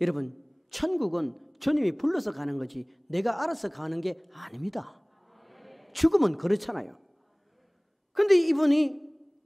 여러분, 천국은 주님이 불러서 가는 거지 내가 알아서 가는 게 아닙니다. 죽음은 그렇잖아요. 근데 이분이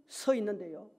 서 있는데요.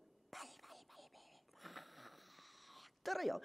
떨어요.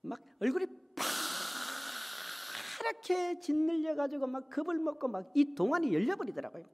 막 얼굴이 파랗게 짓눌려 가지고 막 겁을 먹고 막 이 동안이 열려버리더라고요.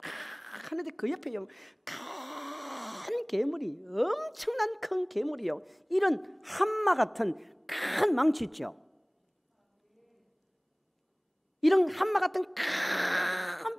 하는데 그 옆에요 큰 괴물이 엄청난 큰 괴물이요. 이런 한마 같은 큰 망치 있죠. 이런 한마 같은 큰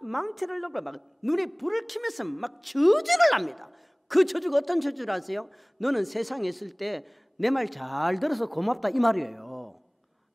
망치를 놓고 막 눈에 불을 켜면서 막 저주를 합니다. 그 저주가 어떤 저주를 아세요? 너는 세상에 있을 때 내 말 잘 들어서 고맙다 이 말이에요.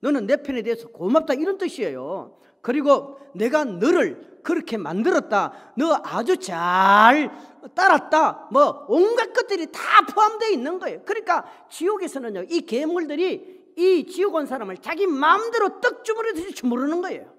너는 내 편에 대해서 고맙다 이런 뜻이에요. 그리고 내가 너를 그렇게 만들었다. 너 아주 잘 따랐다. 뭐 온갖 것들이 다 포함되어 있는 거예요. 그러니까 지옥에서는요. 이 괴물들이 이 지옥 온 사람을 자기 마음대로 떡 주무르듯이 주무르는 거예요.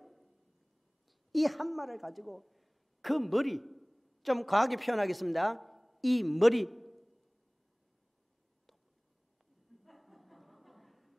이 한 말을 가지고 그 머리 좀 과하게 표현하겠습니다. 이 머리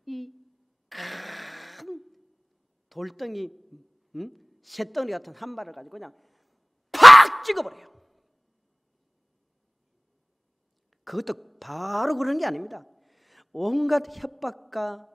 이 큰 돌덩이, 음? 새덩이 같은 한 발을 가지고 그냥 팍 찍어버려요. 그것도 바로 그런 게 아닙니다. 온갖 협박과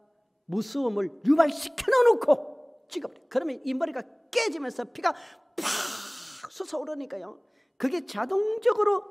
무서움을 유발시켜 놓고 찍어버려. 그러면 이 머리가 깨지면서 피가 팍 솟아오르니까요. 그게 자동적으로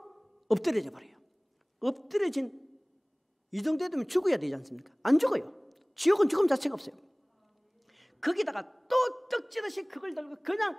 엎드려져 버려요. 엎드려진 이 정도 되면 죽어야 되지 않습니까? 안 죽어요. 지옥은 죽음 자체가 없어요. 거기다가 또 떡지듯이 그걸 들고 그냥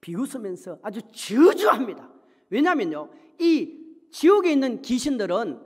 비웃으면서 아주 저주합니다. 왜냐하면요, 이 지옥에 있는 귀신들은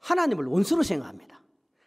하나님을 원수로 생각합니다.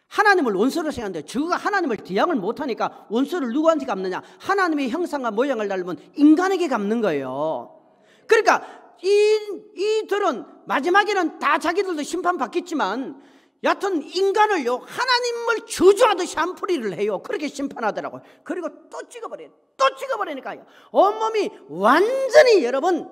하나님을 원수로 생각하는데 저가 하나님을 디양을 못하니까 원수를 누구한테 갚느냐? 하나님의 형상과 모양을 닮은 인간에게 갚는 거예요. 그러니까 이, 이들은 마지막에는 다 자기들도 심판받겠지만 여하튼 인간을요 하나님을 저주하듯이 한풀이를 해요 그렇게 심판하더라고요 그리고 또 찍어버려요 또 찍어버리니까요 온몸이 완전히 여러분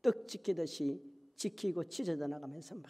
떡 지키듯이 지키고 찢어져 나가면서 막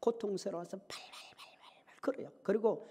고통스러워서 발발발 그래요 그리고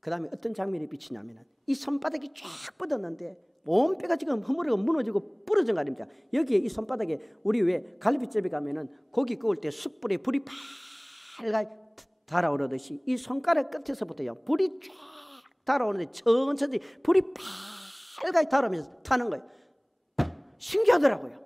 그 다음에 어떤 장면이 비치냐면 이 손바닥이 쫙 뻗었는데 온 뼈가 지금 허물어가 무너지고 부러진 거 아닙니까 여기에 이 손바닥에 우리 왜 갈비집에 가면은 고기 구울 때 숯불에 불이 팔가 달아오르듯이 이 손가락 끝에서부터요 불이 쫙 달아오는데 천천히 불이 팔가이 달아오면서 타는 거예요. 신기하더라고요.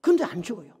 근데 안 죽어요.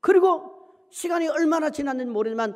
그리고 시간이 얼마나 지났는지 모르지만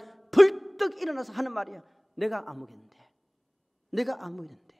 벌떡 일어나서 하는 말이야. 내가 아무겠는데. 내가 아무겠는데.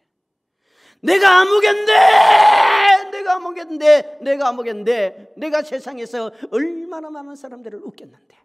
내가 아무겠는데. 내가 아무겠는데. 내가 아무겠는데. 내가 세상에서 얼마나 많은 사람들을 웃겼는데.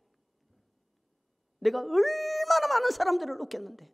내가 얼마나 많은 사람들을 웃겼는데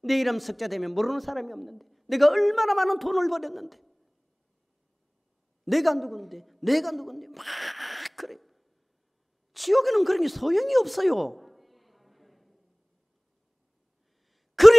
내 이름 석자 되면 모르는 사람이 없는데 내가 얼마나 많은 돈을 벌였는데 내가 누군데 내가 누군데 막 그래 지옥에는 그런 게 소용이 없어요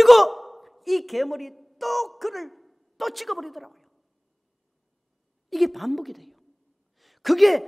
그리고 이 괴물이 또 그를 또 찍어버리더라고요 이게 반복이 돼요 그게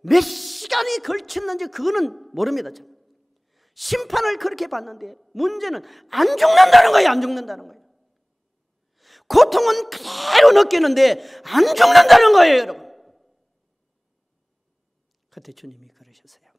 몇 시간이 걸쳤는지 그거는 모릅니다 저는. 심판을 그렇게 받는데 문제는 안 죽는다는 거예요. 안 죽는다는 거예요. 고통은 그대로 느끼는데 안 죽는다는 거예요, 여러분. 그때 주님이 그러셨어요.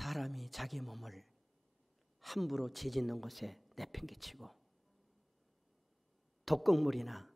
사람이 자기 몸을 함부로 재짓는 곳에 내팽개치고 독극물이나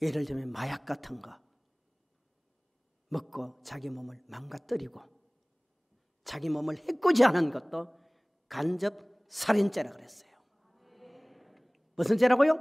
예를 들면 마약 같은 거 먹고 자기 몸을 망가뜨리고 자기 몸을 해코지하는 것도 간접 살인죄라 그랬어요. 무슨 죄라고요?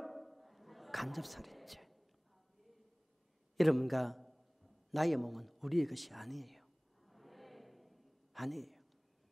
간접 살인죄. 여러분과 나의 몸은 우리의 것이 아니에요. 아니에요.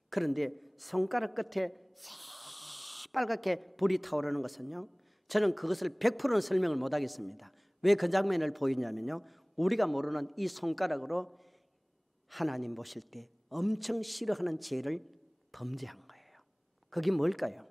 그런데 손가락 끝에 새빨갛게 불이 타오르는 것은요. 저는 그것을 100%는 설명을 못 하겠습니다. 왜 그 장면을 보이냐면요. 우리가 모르는 이 손가락으로 하나님 보실 때 엄청 싫어하는 죄를 범죄한 거예요. 그게 뭘까요?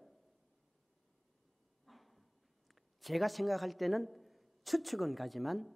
제가 생각할 때는 추측은 가지만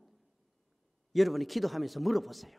여러분이 기도하면서 물어보세요.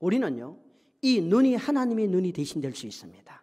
우리는요, 이 눈이 하나님의 눈이 대신될 수 있습니다.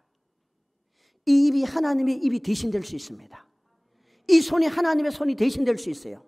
이 입이 하나님의 입이 대신될 수 있습니다. 이 손이 하나님의 손이 대신될 수 있어요.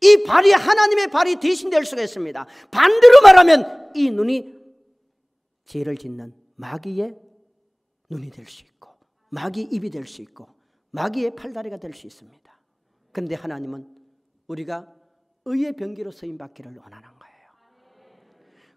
이 발이 하나님의 발이 대신될 수가 있습니다. 반대로 말하면 이 눈이 죄를 짓는 마귀의 눈이 될 수 있고 마귀 입이 될 수 있고 마귀의 팔다리가 될 수 있습니다. 그런데 하나님은 우리가 의의 병기로 쓰임 받기를 원하는 거예요.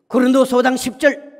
고린도서 5장 10절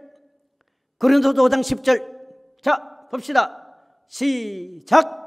고린도서 5장 10절 자 봅시다. 시작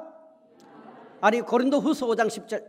아니 고린도 후서 5장 10절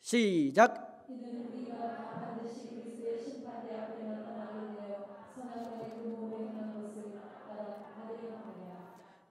시작.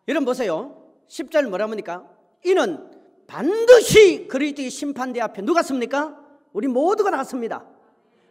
여러분 보세요. 10절 뭐라 합니까? 이는 반드시 그리스도의 심판대 앞에 누가 섭니까? 우리 모두가 나섭니다.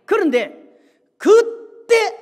그런데 그때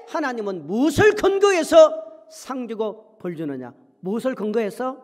하나님은 무엇을 근거해서 상 주고 벌 주느냐? 무엇을 근거해서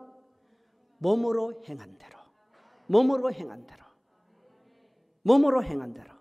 몸으로 행한 대로. 몸으로 행한 대로. 몸으로 행한 대로.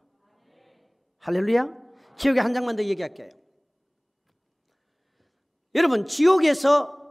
할렐루야. 지옥에 한 장만 더 얘기할게요. 여러분, 지옥에서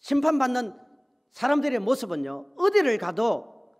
심판받는 사람들의 모습은요, 어디를 가도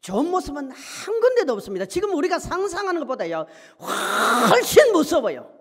좋은 모습은 한 군데도 없습니다. 지금 우리가 상상하는 것보다요, 훨씬 무서워요.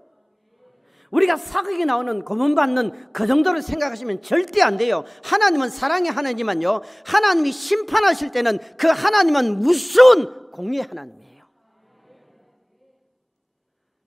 우리가 사극에 나오는 고문받는 그 정도로 생각하시면 절대 안 돼요. 하나님은 사랑의 하나님만요. 하나님이 심판하실 때는 그 하나님은 무서운 공의 하나님이에요.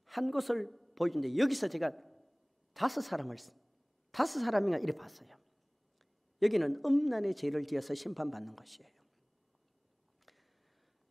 한 곳을 보여준데 여기서 제가 다섯 사람을 다섯 사람인가 이래 봤어요. 여기는 음란의 죄를 지어서 심판받는 것이에요.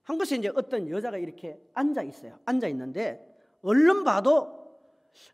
한 곳에 이제 어떤 여자가 이렇게 앉아 있어요. 앉아 있는데 얼른 봐도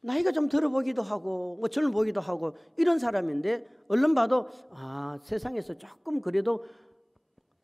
나이가 좀 들어 보기도 하고 뭐 젊어 보기도 하고 이런 사람인데 얼른 봐도 아 세상에서 조금 그래도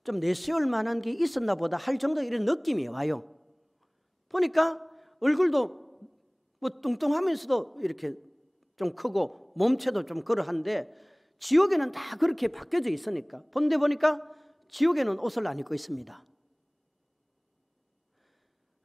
좀 내세울 만한 게 있었나 보다 할 정도 이런 느낌이 와요. 보니까 얼굴도 뭐 뚱뚱하면서도 이렇게 좀 크고 몸체도 좀 그러한데 지옥에는 다 그렇게 바뀌어져 있으니까 본데 보니까 지옥에는 옷을 안 입고 있습니다.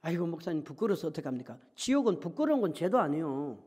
아이고 목사님 부끄러워서 어떡합니까? 지옥은 부끄러운 건 죄도 아니에요.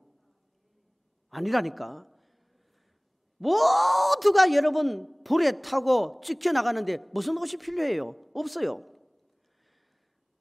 아니라니까. 모두가 여러분 불에 타고 찍혀 나가는데 무슨 옷이 필요해요? 없어요.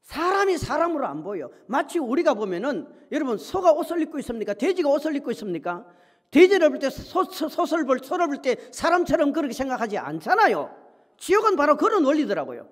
사람이 사람으로 안 보여. 마치 우리가 보면은 여러분 소가 옷을 입고 있습니까? 돼지가 옷을 입고 있습니까? 돼지를 볼 때, 소설 볼, 소를 볼 때 사람처럼 그렇게 생각하지 않잖아요. 지옥은 바로 그런 원리더라고요.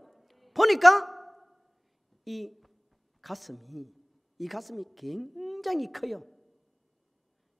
보니까 이 가슴이 이 가슴이 굉장히 커요.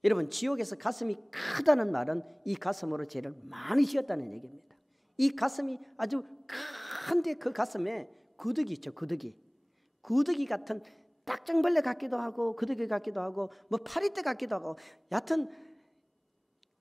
여러분 지옥에서 가슴이 크다는 말은 이 가슴으로 죄를 많이 지었다는 얘기입니다. 이 가슴이 아주 큰데 그 가슴에 구더기 있죠, 구더기. 구더기 같은 딱정벌레 같기도 하고 구더기 같기도 하고 뭐 파리떼 같기도 하고 여하튼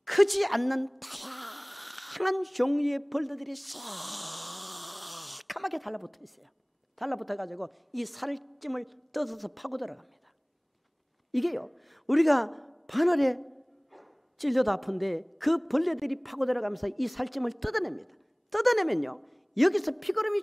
크지 않는 다양한 종류의 벌레들이 새까맣게 달라붙어 있어요. 달라붙어 가지고 이 살찜을 뜯어서 파고 들어갑니다. 이게요. 우리가 바늘에 찔려도 아픈데 그 벌레들이 파고 들어가면서 이 살찜을 뜯어냅니다. 뜯어내면요. 여기서 피거름이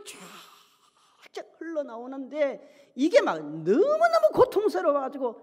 쫙쫙 흘러나오는데 이게 막 너무너무 고통스러워 가지고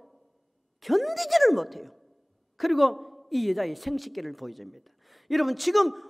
견디지를 못해요. 그리고 이 여자의 생식기를 보여줍니다. 여러분 지금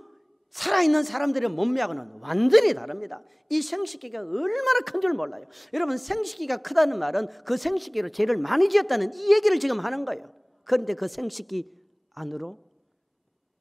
살아있는 사람들의 몸매하고는 완전히 다릅니다. 이 생식기가 얼마나 큰 줄 몰라요. 여러분 생식기가 크다는 말은 그 생식기로 죄를 많이 지었다는 이 얘기를 지금 하는 거예요. 그런데 그 생식기 안으로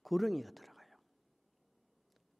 구렁이가 들어가요.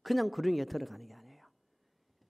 그냥 구렁이가 들어가는 게 아니에요.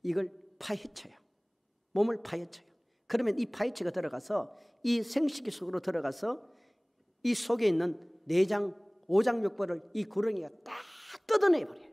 이걸 파헤쳐요. 몸을 파헤쳐요. 그러면 이 파헤치가 들어가서 이 생식기 속으로 들어가서 이 속에 있는 내장, 오장육부를 이 구렁이가 딱 뜯어내 버려요.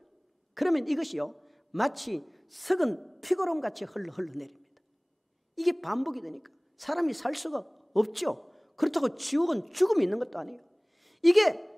그러면 이것이요 마치 썩은 피고름 같이 흘러 흘러내립니다. 이게 반복이 되니까 사람이 살 수가 없죠. 그렇다고 지옥은 죽음이 있는 것도 아니에요. 이게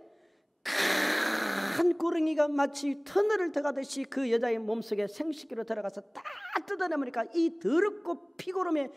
큰 구렁이가 마치 터널을 들어가듯이 그 여자의 몸속에 생식기로 들어가서 딱 뜯어내보니까 이 더럽고 피고름에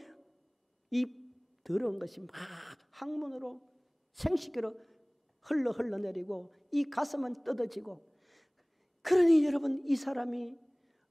이 더러운 것이 막 항문으로 생식기로 흘러 흘러내리고 이 가슴은 뜯어지고 그러니 여러분 이 사람이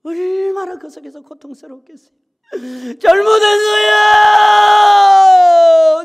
얼마나 그 속에서 고통스럽겠어요. 잘못했어요.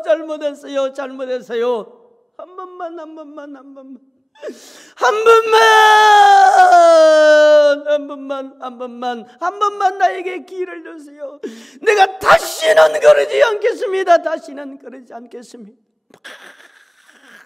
잘못했어요. 잘못했어요. 한 번만 한 번만 한 번만 한 번만 한 번만 한 번만 한 번만 나에게 기회를 주세요. 내가 다시는 그러지 않겠습니다. 다시는 그러지 않겠습니다.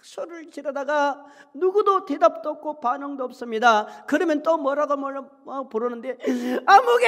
소리를 지르다가 누구도 대답도 없고 반응도 없습니다. 그러면 또 뭐라고 뭐라고 부르는데 아무개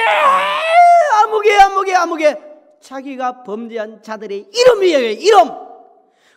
아무개 아무개 아무개 자기가 범죄한 자들의 이름이에요. 이름.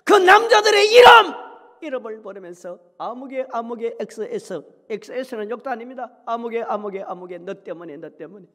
그 남자들의 이름. 이름을 부르면서 아무개 아무개 XS XS는 욕도 아닙니다. 아무개 아무개 아무개 너 때문에 너 때문에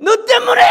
너 때문에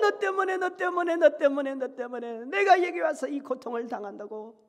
너 때문에 너 때문에 너 때문에 너 때문에 내가 여기 와서 이 고통을 당한다고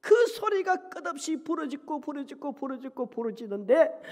그 소리가 끝없이 부러지고 부러지고 부러지고 부러지는데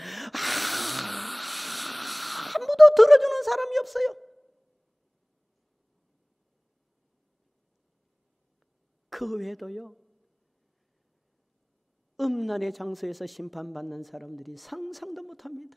아무도 들어주는 사람이 없어요. 그 외에도요. 음란의 장소에서 심판받는 사람들이 상상도 못합니다.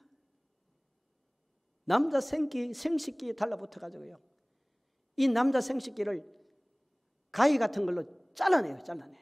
남자 생기, 생식기에 달라붙어 가지고요. 이 남자 생식기를 가위 같은 걸로 잘라내요, 잘라내요.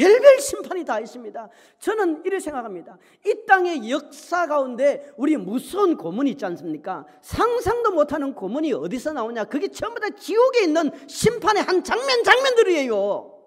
별별 심판이 다 있습니다. 저는 이렇게 생각합니다. 이 땅의 역사 가운데 우리 무서운 고문이 있지 않습니까? 상상도 못하는 고문이 어디서 나오냐? 그게 전부 다 지옥에 있는 심판의 한 장면 장면들이에요.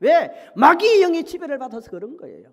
왜? 마귀의 영의 지배를 받아서 그런 거예요.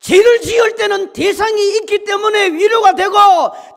죄를 지을 때는 대상이 있기 때문에 위로가 되고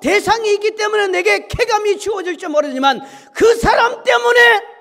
대상이 있기 때문에 내게 쾌감이 주어질지 모르지만 그 사람 때문에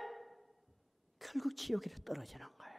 결국 지옥에 떨어지는 거예요.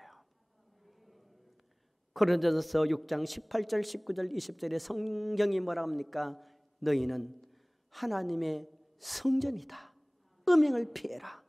고린도서 6장 18절, 19절, 20절에 성경이 뭐라 합니까? 너희는 하나님의 성전이다. 음행을 피해라.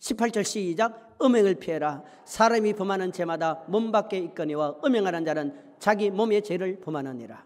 18절 시작. 음행을 피해라. 사람이 범하는 죄마다 몸 밖에 있거니와 음행하는 자는 자기 몸의 죄를 범하느니라.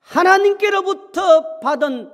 하나님께로부터 받은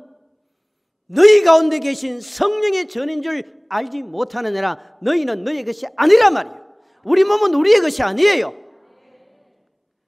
너희 가운데 계신 성령의 전인 줄 알지 못하느니라. 너희는 너희 것이 아니라 말이에요. 우리 몸은 우리의 것이 아니에요.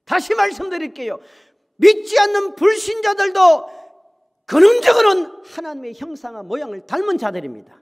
다시 말씀드릴게요. 믿지 않는 불신자들도 근원적으로는 하나님의 형상과 모양을 닮은 자들입니다.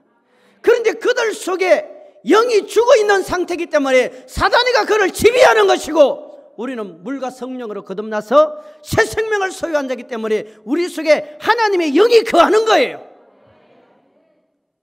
그런데 그들 속에 영이 죽어 있는 상태이기 때문에 사단이가 그를 지배하는 것이고 우리는 물과 성령으로 거듭나서 새 생명을 소유한 자기 때문에 우리 속에 하나님의 영이 거하는 거예요.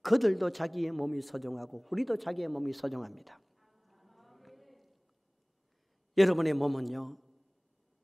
그들도 자기의 몸이 소중하고 우리도 자기의 몸이 소중합니다. 여러분의 몸은요,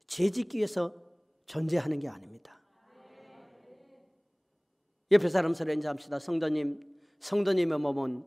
죄짓기 위해서 존재하는 게 아닙니다. 옆에 사람 서로 인사합시다. 성도님, 성도님의 몸은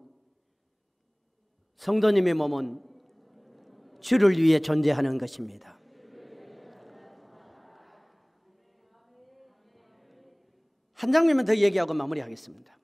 성도님의 몸은 주를 위해 존재하는 것입니다. 한 장면만 더 얘기하고 마무리하겠습니다.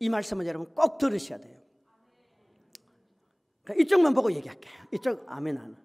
이 말씀은 여러분 꼭 들으셔야 돼요. 그러니까 이쪽만 보고 얘기할게요. 이쪽 아멘 안.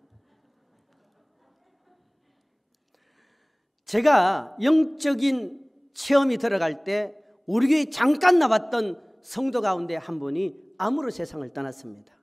제가 영적인 체험이 들어갈 때 우리 교회 잠깐 나왔던 성도 가운데 한 분이 암으로 세상을 떠났습니다.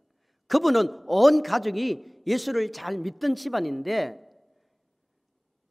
그분은 온 가족이 예수를 잘 믿던 집안인데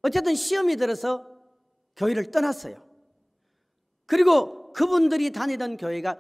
어쨌든 시험이 들어서 교회를 떠났어요. 그리고 그분들이 다니던 교회가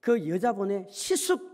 그 여자분의 시숙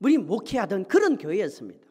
우리 목회하던 그런 교회였습니다.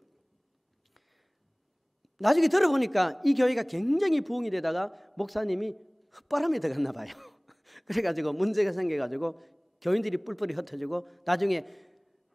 나중에 들어보니까 이 교회가 굉장히 부흥이 되다가 목사님이 흙바람에 들어갔나 봐요. 그래가지고 문제가 생겨가지고 교인들이 뿔뿔이 흩어지고 나중에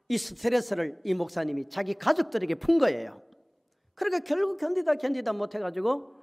이 스트레스를 이 목사님이 자기 가족들에게 푼 거예요. 그러니까 결국 견디다 견디다 못해가지고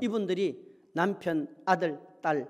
이분들이 남편, 아들, 딸,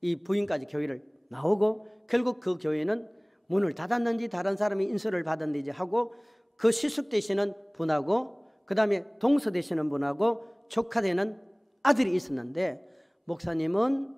이 부인까지 교회를 나오고 결국 그 교회는 문을 닫았는지 다른 사람이 인수를 받았는지 하고 그 시숙 되시는 분하고 그 다음에 동서 되시는 분하고 조카 되는 아들이 있었는데 목사님은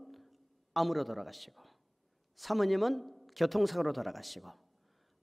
암으로 돌아가시고 사모님은 교통사고로 돌아가시고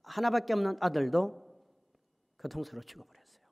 하나밖에 없는 아들도 교통사고로 죽어버렸어요.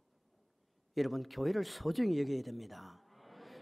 여러분 교회를 소중히 여겨야 됩니다.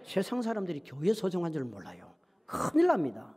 세상 사람들이 교회 소중한 줄 몰라요. 큰일 납니다.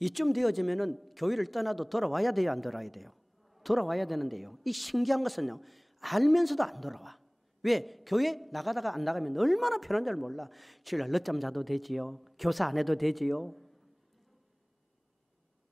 이쯤 되어지면은 교회를 떠나도 돌아와야 돼요, 안 돌아와야 돼요? 돌아와야 되는데요. 이 신기한 것은요, 알면서도 안 돌아와. 왜? 교회 나가다가 안 나가면 얼마나 편한 줄 몰라. 주일날 늦잠 자도 되지요. 교사 안 해도 되지요.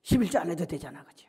11조 안 해도 되잖아. 그죠?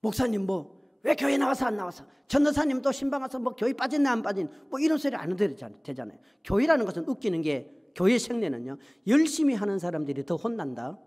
목사님 뭐, 왜 교회 나와서 안 나와서? 전도사님 또 신방 가서 뭐 교회 빠졌네 안 빠진 뭐 이런 소리 안 해도 되잖아요. 교회라는 것은 웃기는 게 교회 생내는요. 열심히 하는 사람들이 더 혼난다.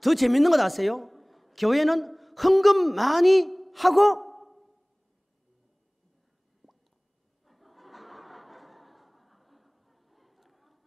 더 재밌는 것 아세요? 교회는 헌금 많이 하고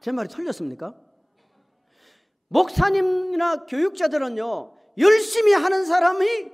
제 말이 틀렸습니까? 목사님이나 교육자들은요, 열심히 하는 사람이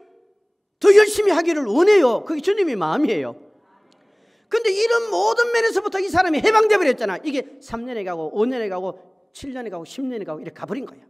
더 열심히 하기를 원해요. 그게 주님의 마음이에요. 근데 이런 모든 면에서부터 이 사람이 해방돼 버렸잖아. 이게 3년에 가고 5년에 가고 7년에 가고 10년에 가고 이렇게 가버린 거야.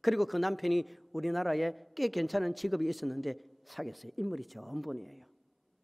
그리고 그 남편이 우리나라에 꽤 괜찮은 직업이 있었는데 사귀었어요. 인물이 전분이에요.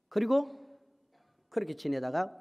그리고 그렇게 지내다가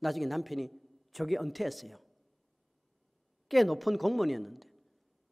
나중에 남편이 저기 은퇴했어요. 꽤 높은 공무원이었는데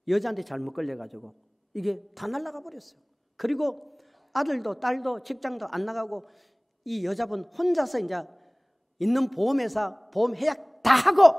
여자한테 잘못 걸려가지고 이게 다 날라가 버렸어요. 그리고 아들도 딸도 직장도 안 나가고 이 여자분 혼자서 이제 있는 보험회사 보험 해약 다 하고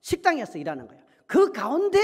식당에서 일하는 거예요. 그 가운데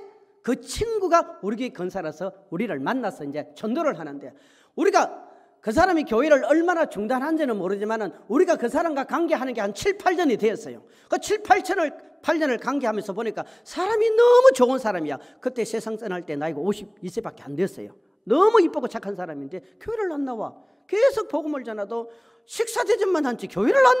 그 친구가 우리 교회 건사라서 우리를 만나서 이제 전도를 하는데 우리가 그 사람이 교회를 얼마나 중단한지는 모르지만 우리가 그 사람과 관계하는 게 한 7, 8년이 되었어요. 그 7, 8년을, 8년을 관계하면서 보니까 사람이 너무 좋은 사람이야. 그때 세상 떠날 때 나이가 52세밖에 안 됐어요. 너무 이쁘고 착한 사람인데 교회를 안 나와. 계속 복음을 전하도 식사 대접만 한지 교회를 안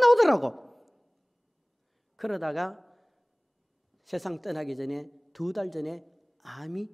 나오더라고. 그러다가 세상 떠나기 전에 두 달 전에 암이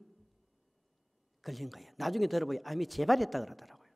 걸린 거예요. 나중에 들어보니 암이 재발했다 그러더라고요.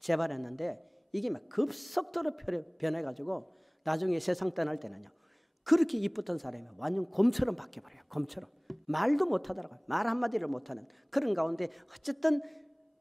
재발했는데 이게 막 급속도로 변해가지고 나중에 세상 떠날 때는요. 그렇게 이뻤던 사람이 완전 곰처럼 바뀌어버려요. 곰처럼. 말도 못하더라고요. 말 한마디를 못하는 그런 가운데 어쨌든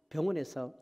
병원에서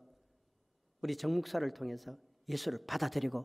우리 정목사를 통해서 예수를 받아들이고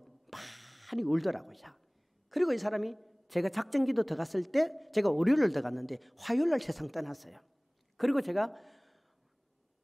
많이 울더라고요. 그리고 이 사람이 제가 작전기도 들어갔을 때 제가 월요일을 들어갔는데 화요일날 세상 떠났어요. 그리고 제가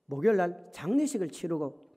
목요일날 장례식을 치르고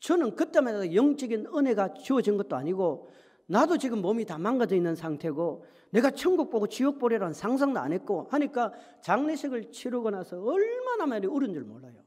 저는 그때마다 영적인 은혜가 주어진 것도 아니고 나도 지금 몸이 다 망가져 있는 상태고 내가 천국 보고 지옥 보리라는 상상도 안 했고 하니까 장례식을 치르고 나서 얼마나 많이 울은 줄 몰라요.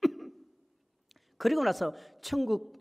그리고 나서 천국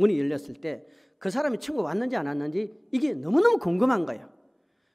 문이 열렸을 때 그 사람이 천국 왔는지 안 왔는지 이게 너무너무 궁금한 거예요.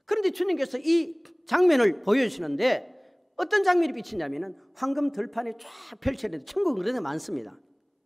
그런데 주님께서 이 장면을 보여주시는데 어떤 장면이 비치냐면은 황금 들판에 쫙 펼쳐지는데 천국은 데 많습니다.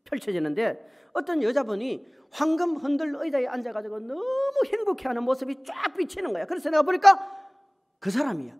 펼쳐지는데 어떤 여자분이 황금 흔들 의자에 앉아가지고 너무 행복해하는 모습이 쫙 비치는 거야. 그래서 내가 보니까 그 사람이야.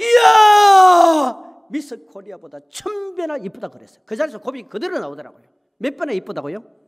이야! 미스 코리아보다 천 배나 이쁘다 그랬어요. 그 자리에서 고백이 그대로 나오더라고요. 몇 배나 이쁘다고요?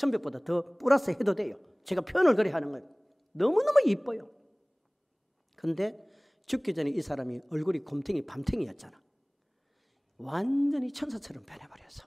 천 배보다 더 플러스 해도 돼요. 제가 표현을 그래 하는 거예요. 너무너무 이뻐요. 근데 죽기 전에 이 사람이 얼굴이 곰탱이 밤탱이였잖아. 완전히 천사처럼 변해버려서.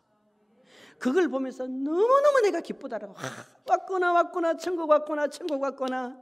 그걸 보면서 너무너무 내가 기쁘다라고. 왔구나, 왔구나, 천국 왔구나, 천국 왔구나.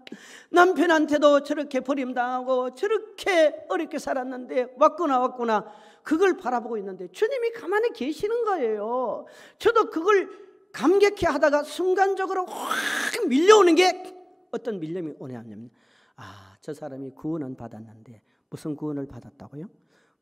남편한테도 저렇게 버림당하고 저렇게 어렵게 살았는데 왔구나, 왔구나. 그걸 바라보고 있는데 주님이 가만히 계시는 거예요. 저도 그걸 감격해 하다가 순간적으로 확 밀려오는 게 어떤 밀림이 오냐면 아, 저 사람이 구원은 받았는데 무슨 구원을 받았다고요?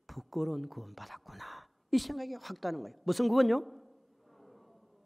부끄러운 구원 받았구나. 이 생각이 확 드는 거예요. 무슨 구원요?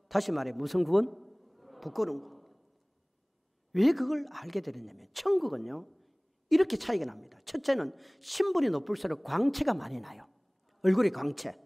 다시 말해 무슨 구원? 부끄러운 구원. 왜 그걸 알게 되느냐면 천국은요. 이렇게 차이가 납니다. 첫째는 신분이 높을수록 광채가 많이 나요. 얼굴이 광채.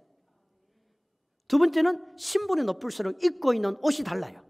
두 번째는 신분이 높을수록 입고 있는 옷이 달라요.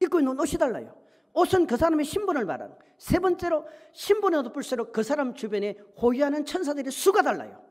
입고 있는 옷이 달라요. 옷은 그 사람의 신분을 말하는. 세 번째로 신분이 높을수록 그 사람 주변에 호위하는 천사들의 수가 달라요.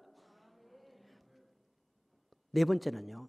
네 번째는요.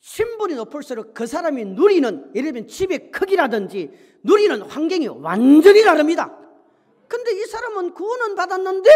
신분이 높을수록 그 사람이 누리는 예를 들면 집의 크기라든지 누리는 환경이 완전히 다릅니다. 근데 이 사람은 구원은 받았는데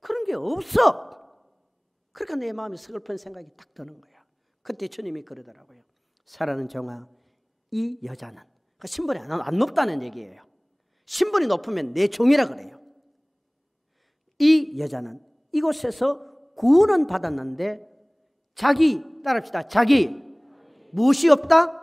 그런 게 없어. 그러니까 내 마음에 서글픈 생각이 딱 드는 거야. 그때 주님이 그러더라고요. 사랑하는 정아, 이 여자는 그 신분이 안, 안 높다는 얘기예요. 신분이 높으면 내 종이라 그래요. 이 여자는 이곳에서 구원은 받았는데 자기 따라합시다. 자기 무엇이 없다?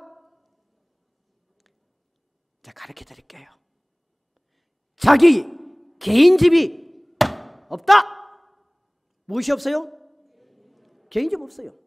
자 가르쳐 드릴게요. 자기 개인 집이 없다. 무엇이 없어요? 개인 집 없어요.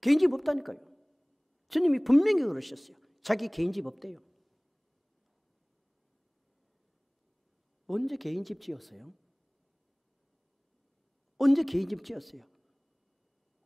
개인 집 없다니까요. 주님이 분명히 그러셨어요. 자기 개인 집 없대요. 언제 개인 집 지었어요? 언제 개인 집 지었어요?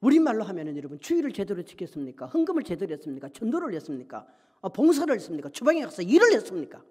우리말로 하면은 여러분 주의를 제대로 지켰습니까? 헌금을 제대로 했습니까? 전도를 했습니까? 어, 봉사를 했습니까? 주방에 가서 일을 했습니까?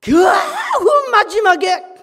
겨우 마지막에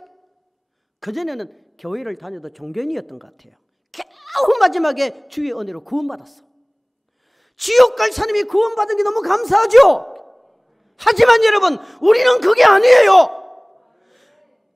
그전에는 교회를 다녀도 종교인이었던 것 같아요. 겨우 마지막에 주의 은혜로 구원받았어. 지옥 갈 사람이 구원받은 게 너무 감사하죠. 하지만 여러분, 우리는 그게 아니에요.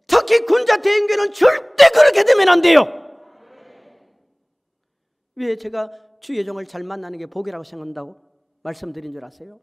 특히 군자 대행교는 절대 그렇게 되면 안 돼요. 왜 제가 주의 종을 잘 만나는 게 복이라고 생각한다고 말씀드린 줄 아세요?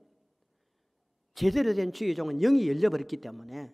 제대로 된 주의 종은 영이 열려버렸기 때문에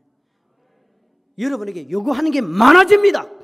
여러분에게 요구하는 게 많아집니다.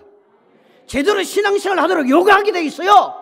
제대로 신앙생활 하도록 요구하게 돼 있어요.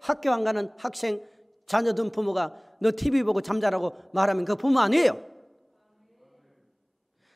학교 안 가는 학생 자녀 둔 부모가 너 TV 보고 잠자라고 말하면 그 부모 아니에요.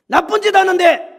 나쁜 짓 하는데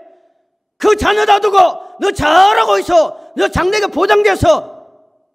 그 자녀 놔두고 너 잘하고 있어. 너 장래가 보장돼서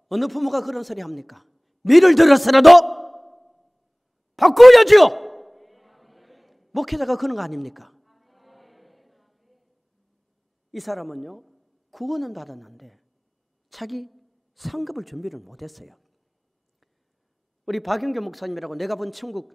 어느 부모가 그런 소리 합니까? 미를 들었으라도 바꿔야지요. 목회자가 그런 거 아닙니까? 이 사람은요, 구원은 받았는데 자기 상급을 준비를 못했어요. 우리 박영교 목사님이라고 내가 본 천국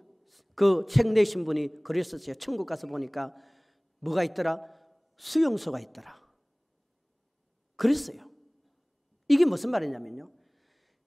그 책 내신 분이 그랬었어요. 천국 가서 보니까 뭐가 있더라? 수용소가 있더라. 그랬어요. 이게 무슨 말이냐면요.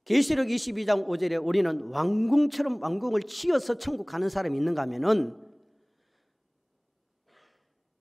계시록 22장 5절에 우리는 왕궁처럼 왕궁을 치어서 천국 가는 사람이 있는가 하면은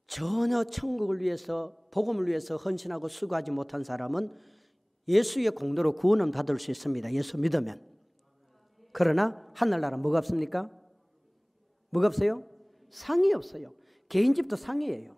전혀 천국을 위해서 복음을 위해서 헌신하고 수고하지 못한 사람은 예수의 공로로 구원은 받을 수 있습니다. 예수 믿으면. 그러나 하늘나라 뭐가 없습니까? 뭐가 없어요? 상이 없어요. 개인 집도 상이에요.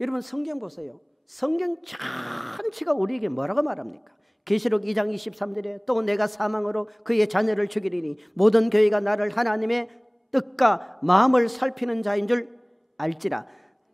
여러분 성경 보세요. 성경 전체가 우리에게 뭐라고 말합니까? 계시록 2장 23절에 또 내가 사망으로 그의 자녀를 죽이리니 모든 교회가 나를 하나님의 뜻과 마음을 살피는 자인 줄 알지라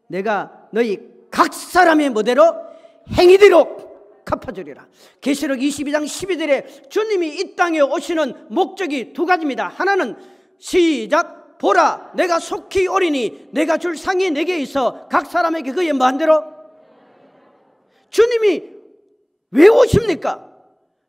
내가 너희 각 사람의 모대로 행위대로 갚아주리라. 계시록 22장 12절에 주님이 이 땅에 오시는 목적이 두 가지입니다. 하나는 시작 보라 내가 속히 오리니 내가 줄 상이 내게 있어 각 사람에게 그의 마음대로 주님이 왜 오십니까?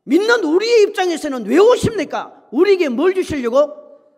믿는 우리의 입장에서는 왜 오십니까? 우리에게 뭘 주시려고?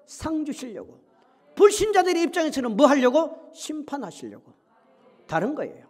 상 주시려고. 불신자들의 입장에서는 뭐 하려고? 심판하시려고. 다른 거예요.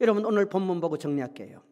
여러분 오늘 본문 보고 정리할게요.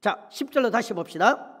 자, 10절로 다시 봅시다.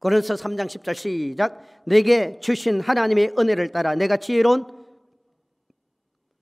고린서 3장 10절 시작. 내게 주신 하나님의 은혜를 따라 내가 지혜로운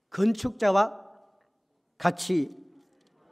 건축자와 같이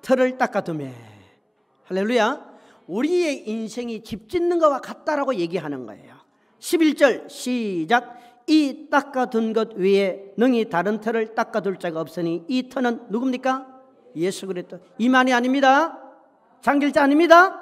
틀을 닦아두매. 할렐루야. 우리의 인생이 집 짓는 것과 같다라고 얘기하는 거예요. 11절 시작. 이 닦아둔 것 외에 능히 다른 틀을 닦아둘 자가 없으니 이 터는 누굽니까? 예수 그리스도. 이만이 아닙니다. 장길자 아닙니다.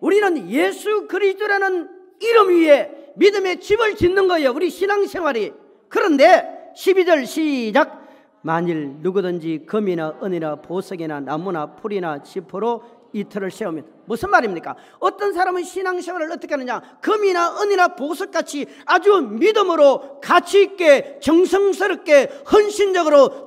우리는 예수 그리스도라는 이름 위에 믿음의 집을 짓는 거예요. 우리 신앙생활이. 그런데 12절 시작. 만일 누구든지 금이나 은이나 보석이나 나무나 풀이나 지포로 이틀을 세우면 무슨 말입니까? 어떤 사람은 신앙생활을 어떻게 하느냐? 금이나 은이나 보석같이 아주 믿음으로 가치 있게 정성스럽게 헌신적으로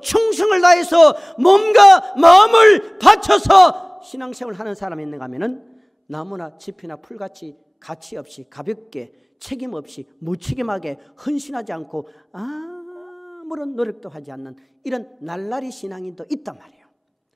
충성을 다해서 몸과 마음을 바쳐서 신앙생활을 하는 사람이 있는가 하면은 나무나 짚이나 풀같이 가치 없이 가볍게 책임 없이 무책임하게 헌신하지 않고 아무런 노력도 하지 않는 이런 날라리 신앙이 또 있단 말이에요.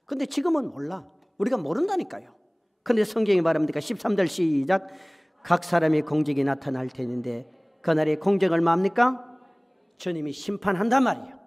근데 지금은 몰라. 우리가 모른다니까요. 근데 성경이 말합니까? 13절 시작. 각 사람의 공적이 나타날 테는데 그날의 공적 얼마입니까? 주님이 심판한단 말이에요.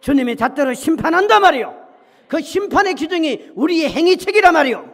주님이 잣대로 심판한단 말이에요. 그 심판의 규정이 우리의 행위책이란 말이에요.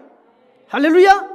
할렐루야.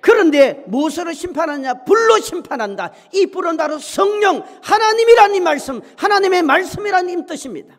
그런데 무엇으로 심판하냐? 불로 심판한다. 이 불은 바로 성령, 하나님이란 이 말씀, 하나님의 말씀이란 이 뜻입니다.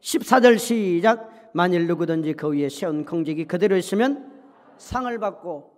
14절 시작. 만일 누구든지 그 위에 세운 공직이 그대로 있으면 상을 받고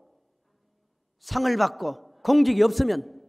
상을 받고 공직이 없으면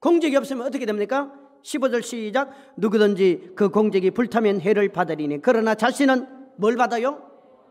공직이 없으면 어떻게 됩니까? 15절 시작 누구든지 그 공직이 불타면 해를 받으리니 그러나 자신은 뭘 받아요?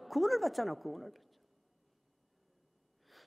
구원을 받잖아 구원을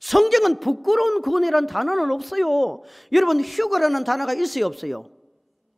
성경은 부끄러운 구원이라는 단어는 없어요 여러분 휴거라는 단어가 있어요 없어요?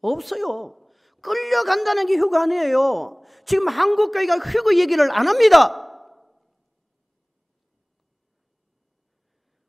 없어요 끌려간다는 게 휴거 아니에요 지금 한국 교회가 휴거 얘기를 안 합니다.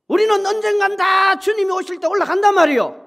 우리는 언젠간 다 주님이 오실 때 올라간단 말이요.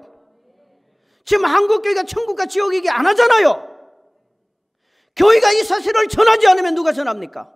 지금 한국 교회가 천국과 지옥 얘기 안 하잖아요. 교회가 이 사실을 전하지 않으면 누가 전합니까?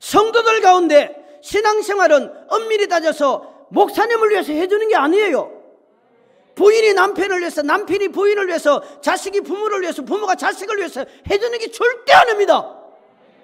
성도들 가운데 신앙생활은 엄밀히 따져서 목사님을 위해서 해주는 게 아니에요. 부인이 남편을 위해서 남편이 부인을 위해서 자식이 부모를 위해서 부모가 자식을 위해서 해주는 게 절대 아닙니다.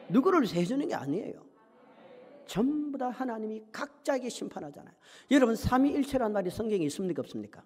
누구를 위해서 해주는 게 아니에요. 전부 다 하나님이 각자에게 심판하잖아요. 여러분 삼위일체란 말이 성경에 있습니까 없습니까?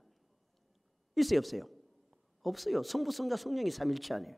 있어요 없어요? 없어요. 성부 성자 성령이 삼일체 아니에요.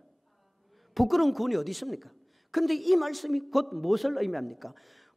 부끄러운 구원이 어디 있습니까? 근데 이 말씀이 곧 무엇을 의미합니까?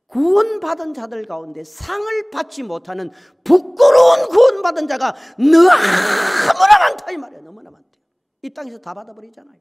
구원받은 자들 가운데 상을 받지 못하는 부끄러운 구원 받은 자가 너무나 많다 이 말이에요. 너무나 많대요. 이 땅에서 다 받아버리잖아요.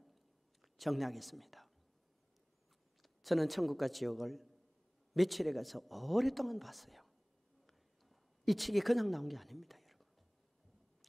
정리하겠습니다. 저는 천국과 지옥을 며칠에 가서 오랫동안 봤어요. 이 책이 그냥 나온 게 아닙니다, 여러분.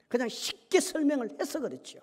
그냥 쉽게 설명을 해서 그렇죠.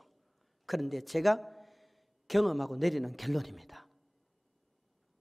그런데 제가 경험하고 내리는 결론입니다.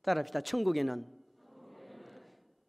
따라합시다. 천국에는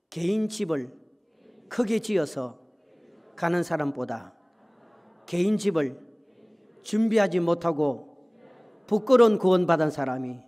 개인 집을 크게 지어서 가는 사람보다 개인 집을 준비하지 못하고 부끄러운 구원받은 사람이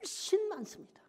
훨씬 많습니다.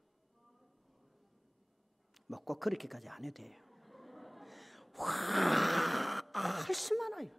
뭐꼭 그렇게까지 안 해도 돼요. 훨씬 많아요.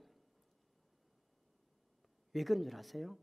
왜 그런 줄 아세요?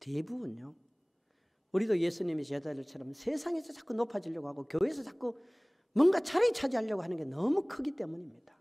대부분요. 우리도 예수님의 제자들처럼 세상에서 자꾸 높아지려고 하고 교회에서 자꾸 뭔가 자리 차지하려고 하는 게 너무 크기 때문입니다.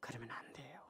그러면 안 돼요.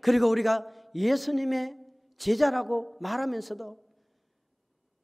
그리고 우리가 예수님의 제자라고 말하면서도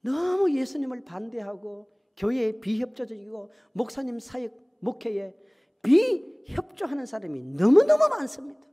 너무 예수님을 반대하고 교회에 비협조적이고 목사님 사역 목회에 비협조하는 사람이 너무너무 많습니다.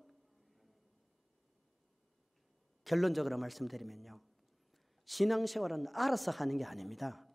결론적으로 말씀드리면요. 신앙생활은 알아서 하는 게 아닙니다.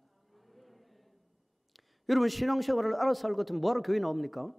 여러분 신앙생활을 알아서 할 것은 뭐하러 교회 나옵니까?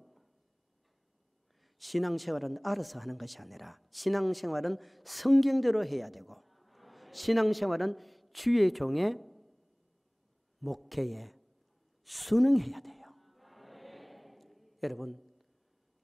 신앙생활은 알아서 하는 것이 아니라 신앙생활은 성경대로 해야 되고 신앙생활은 주의 종의 목회에 순응해야 돼요. 여러분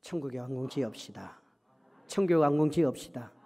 천국의 왕궁 지읍시다. 천국의 왕궁 지읍시다.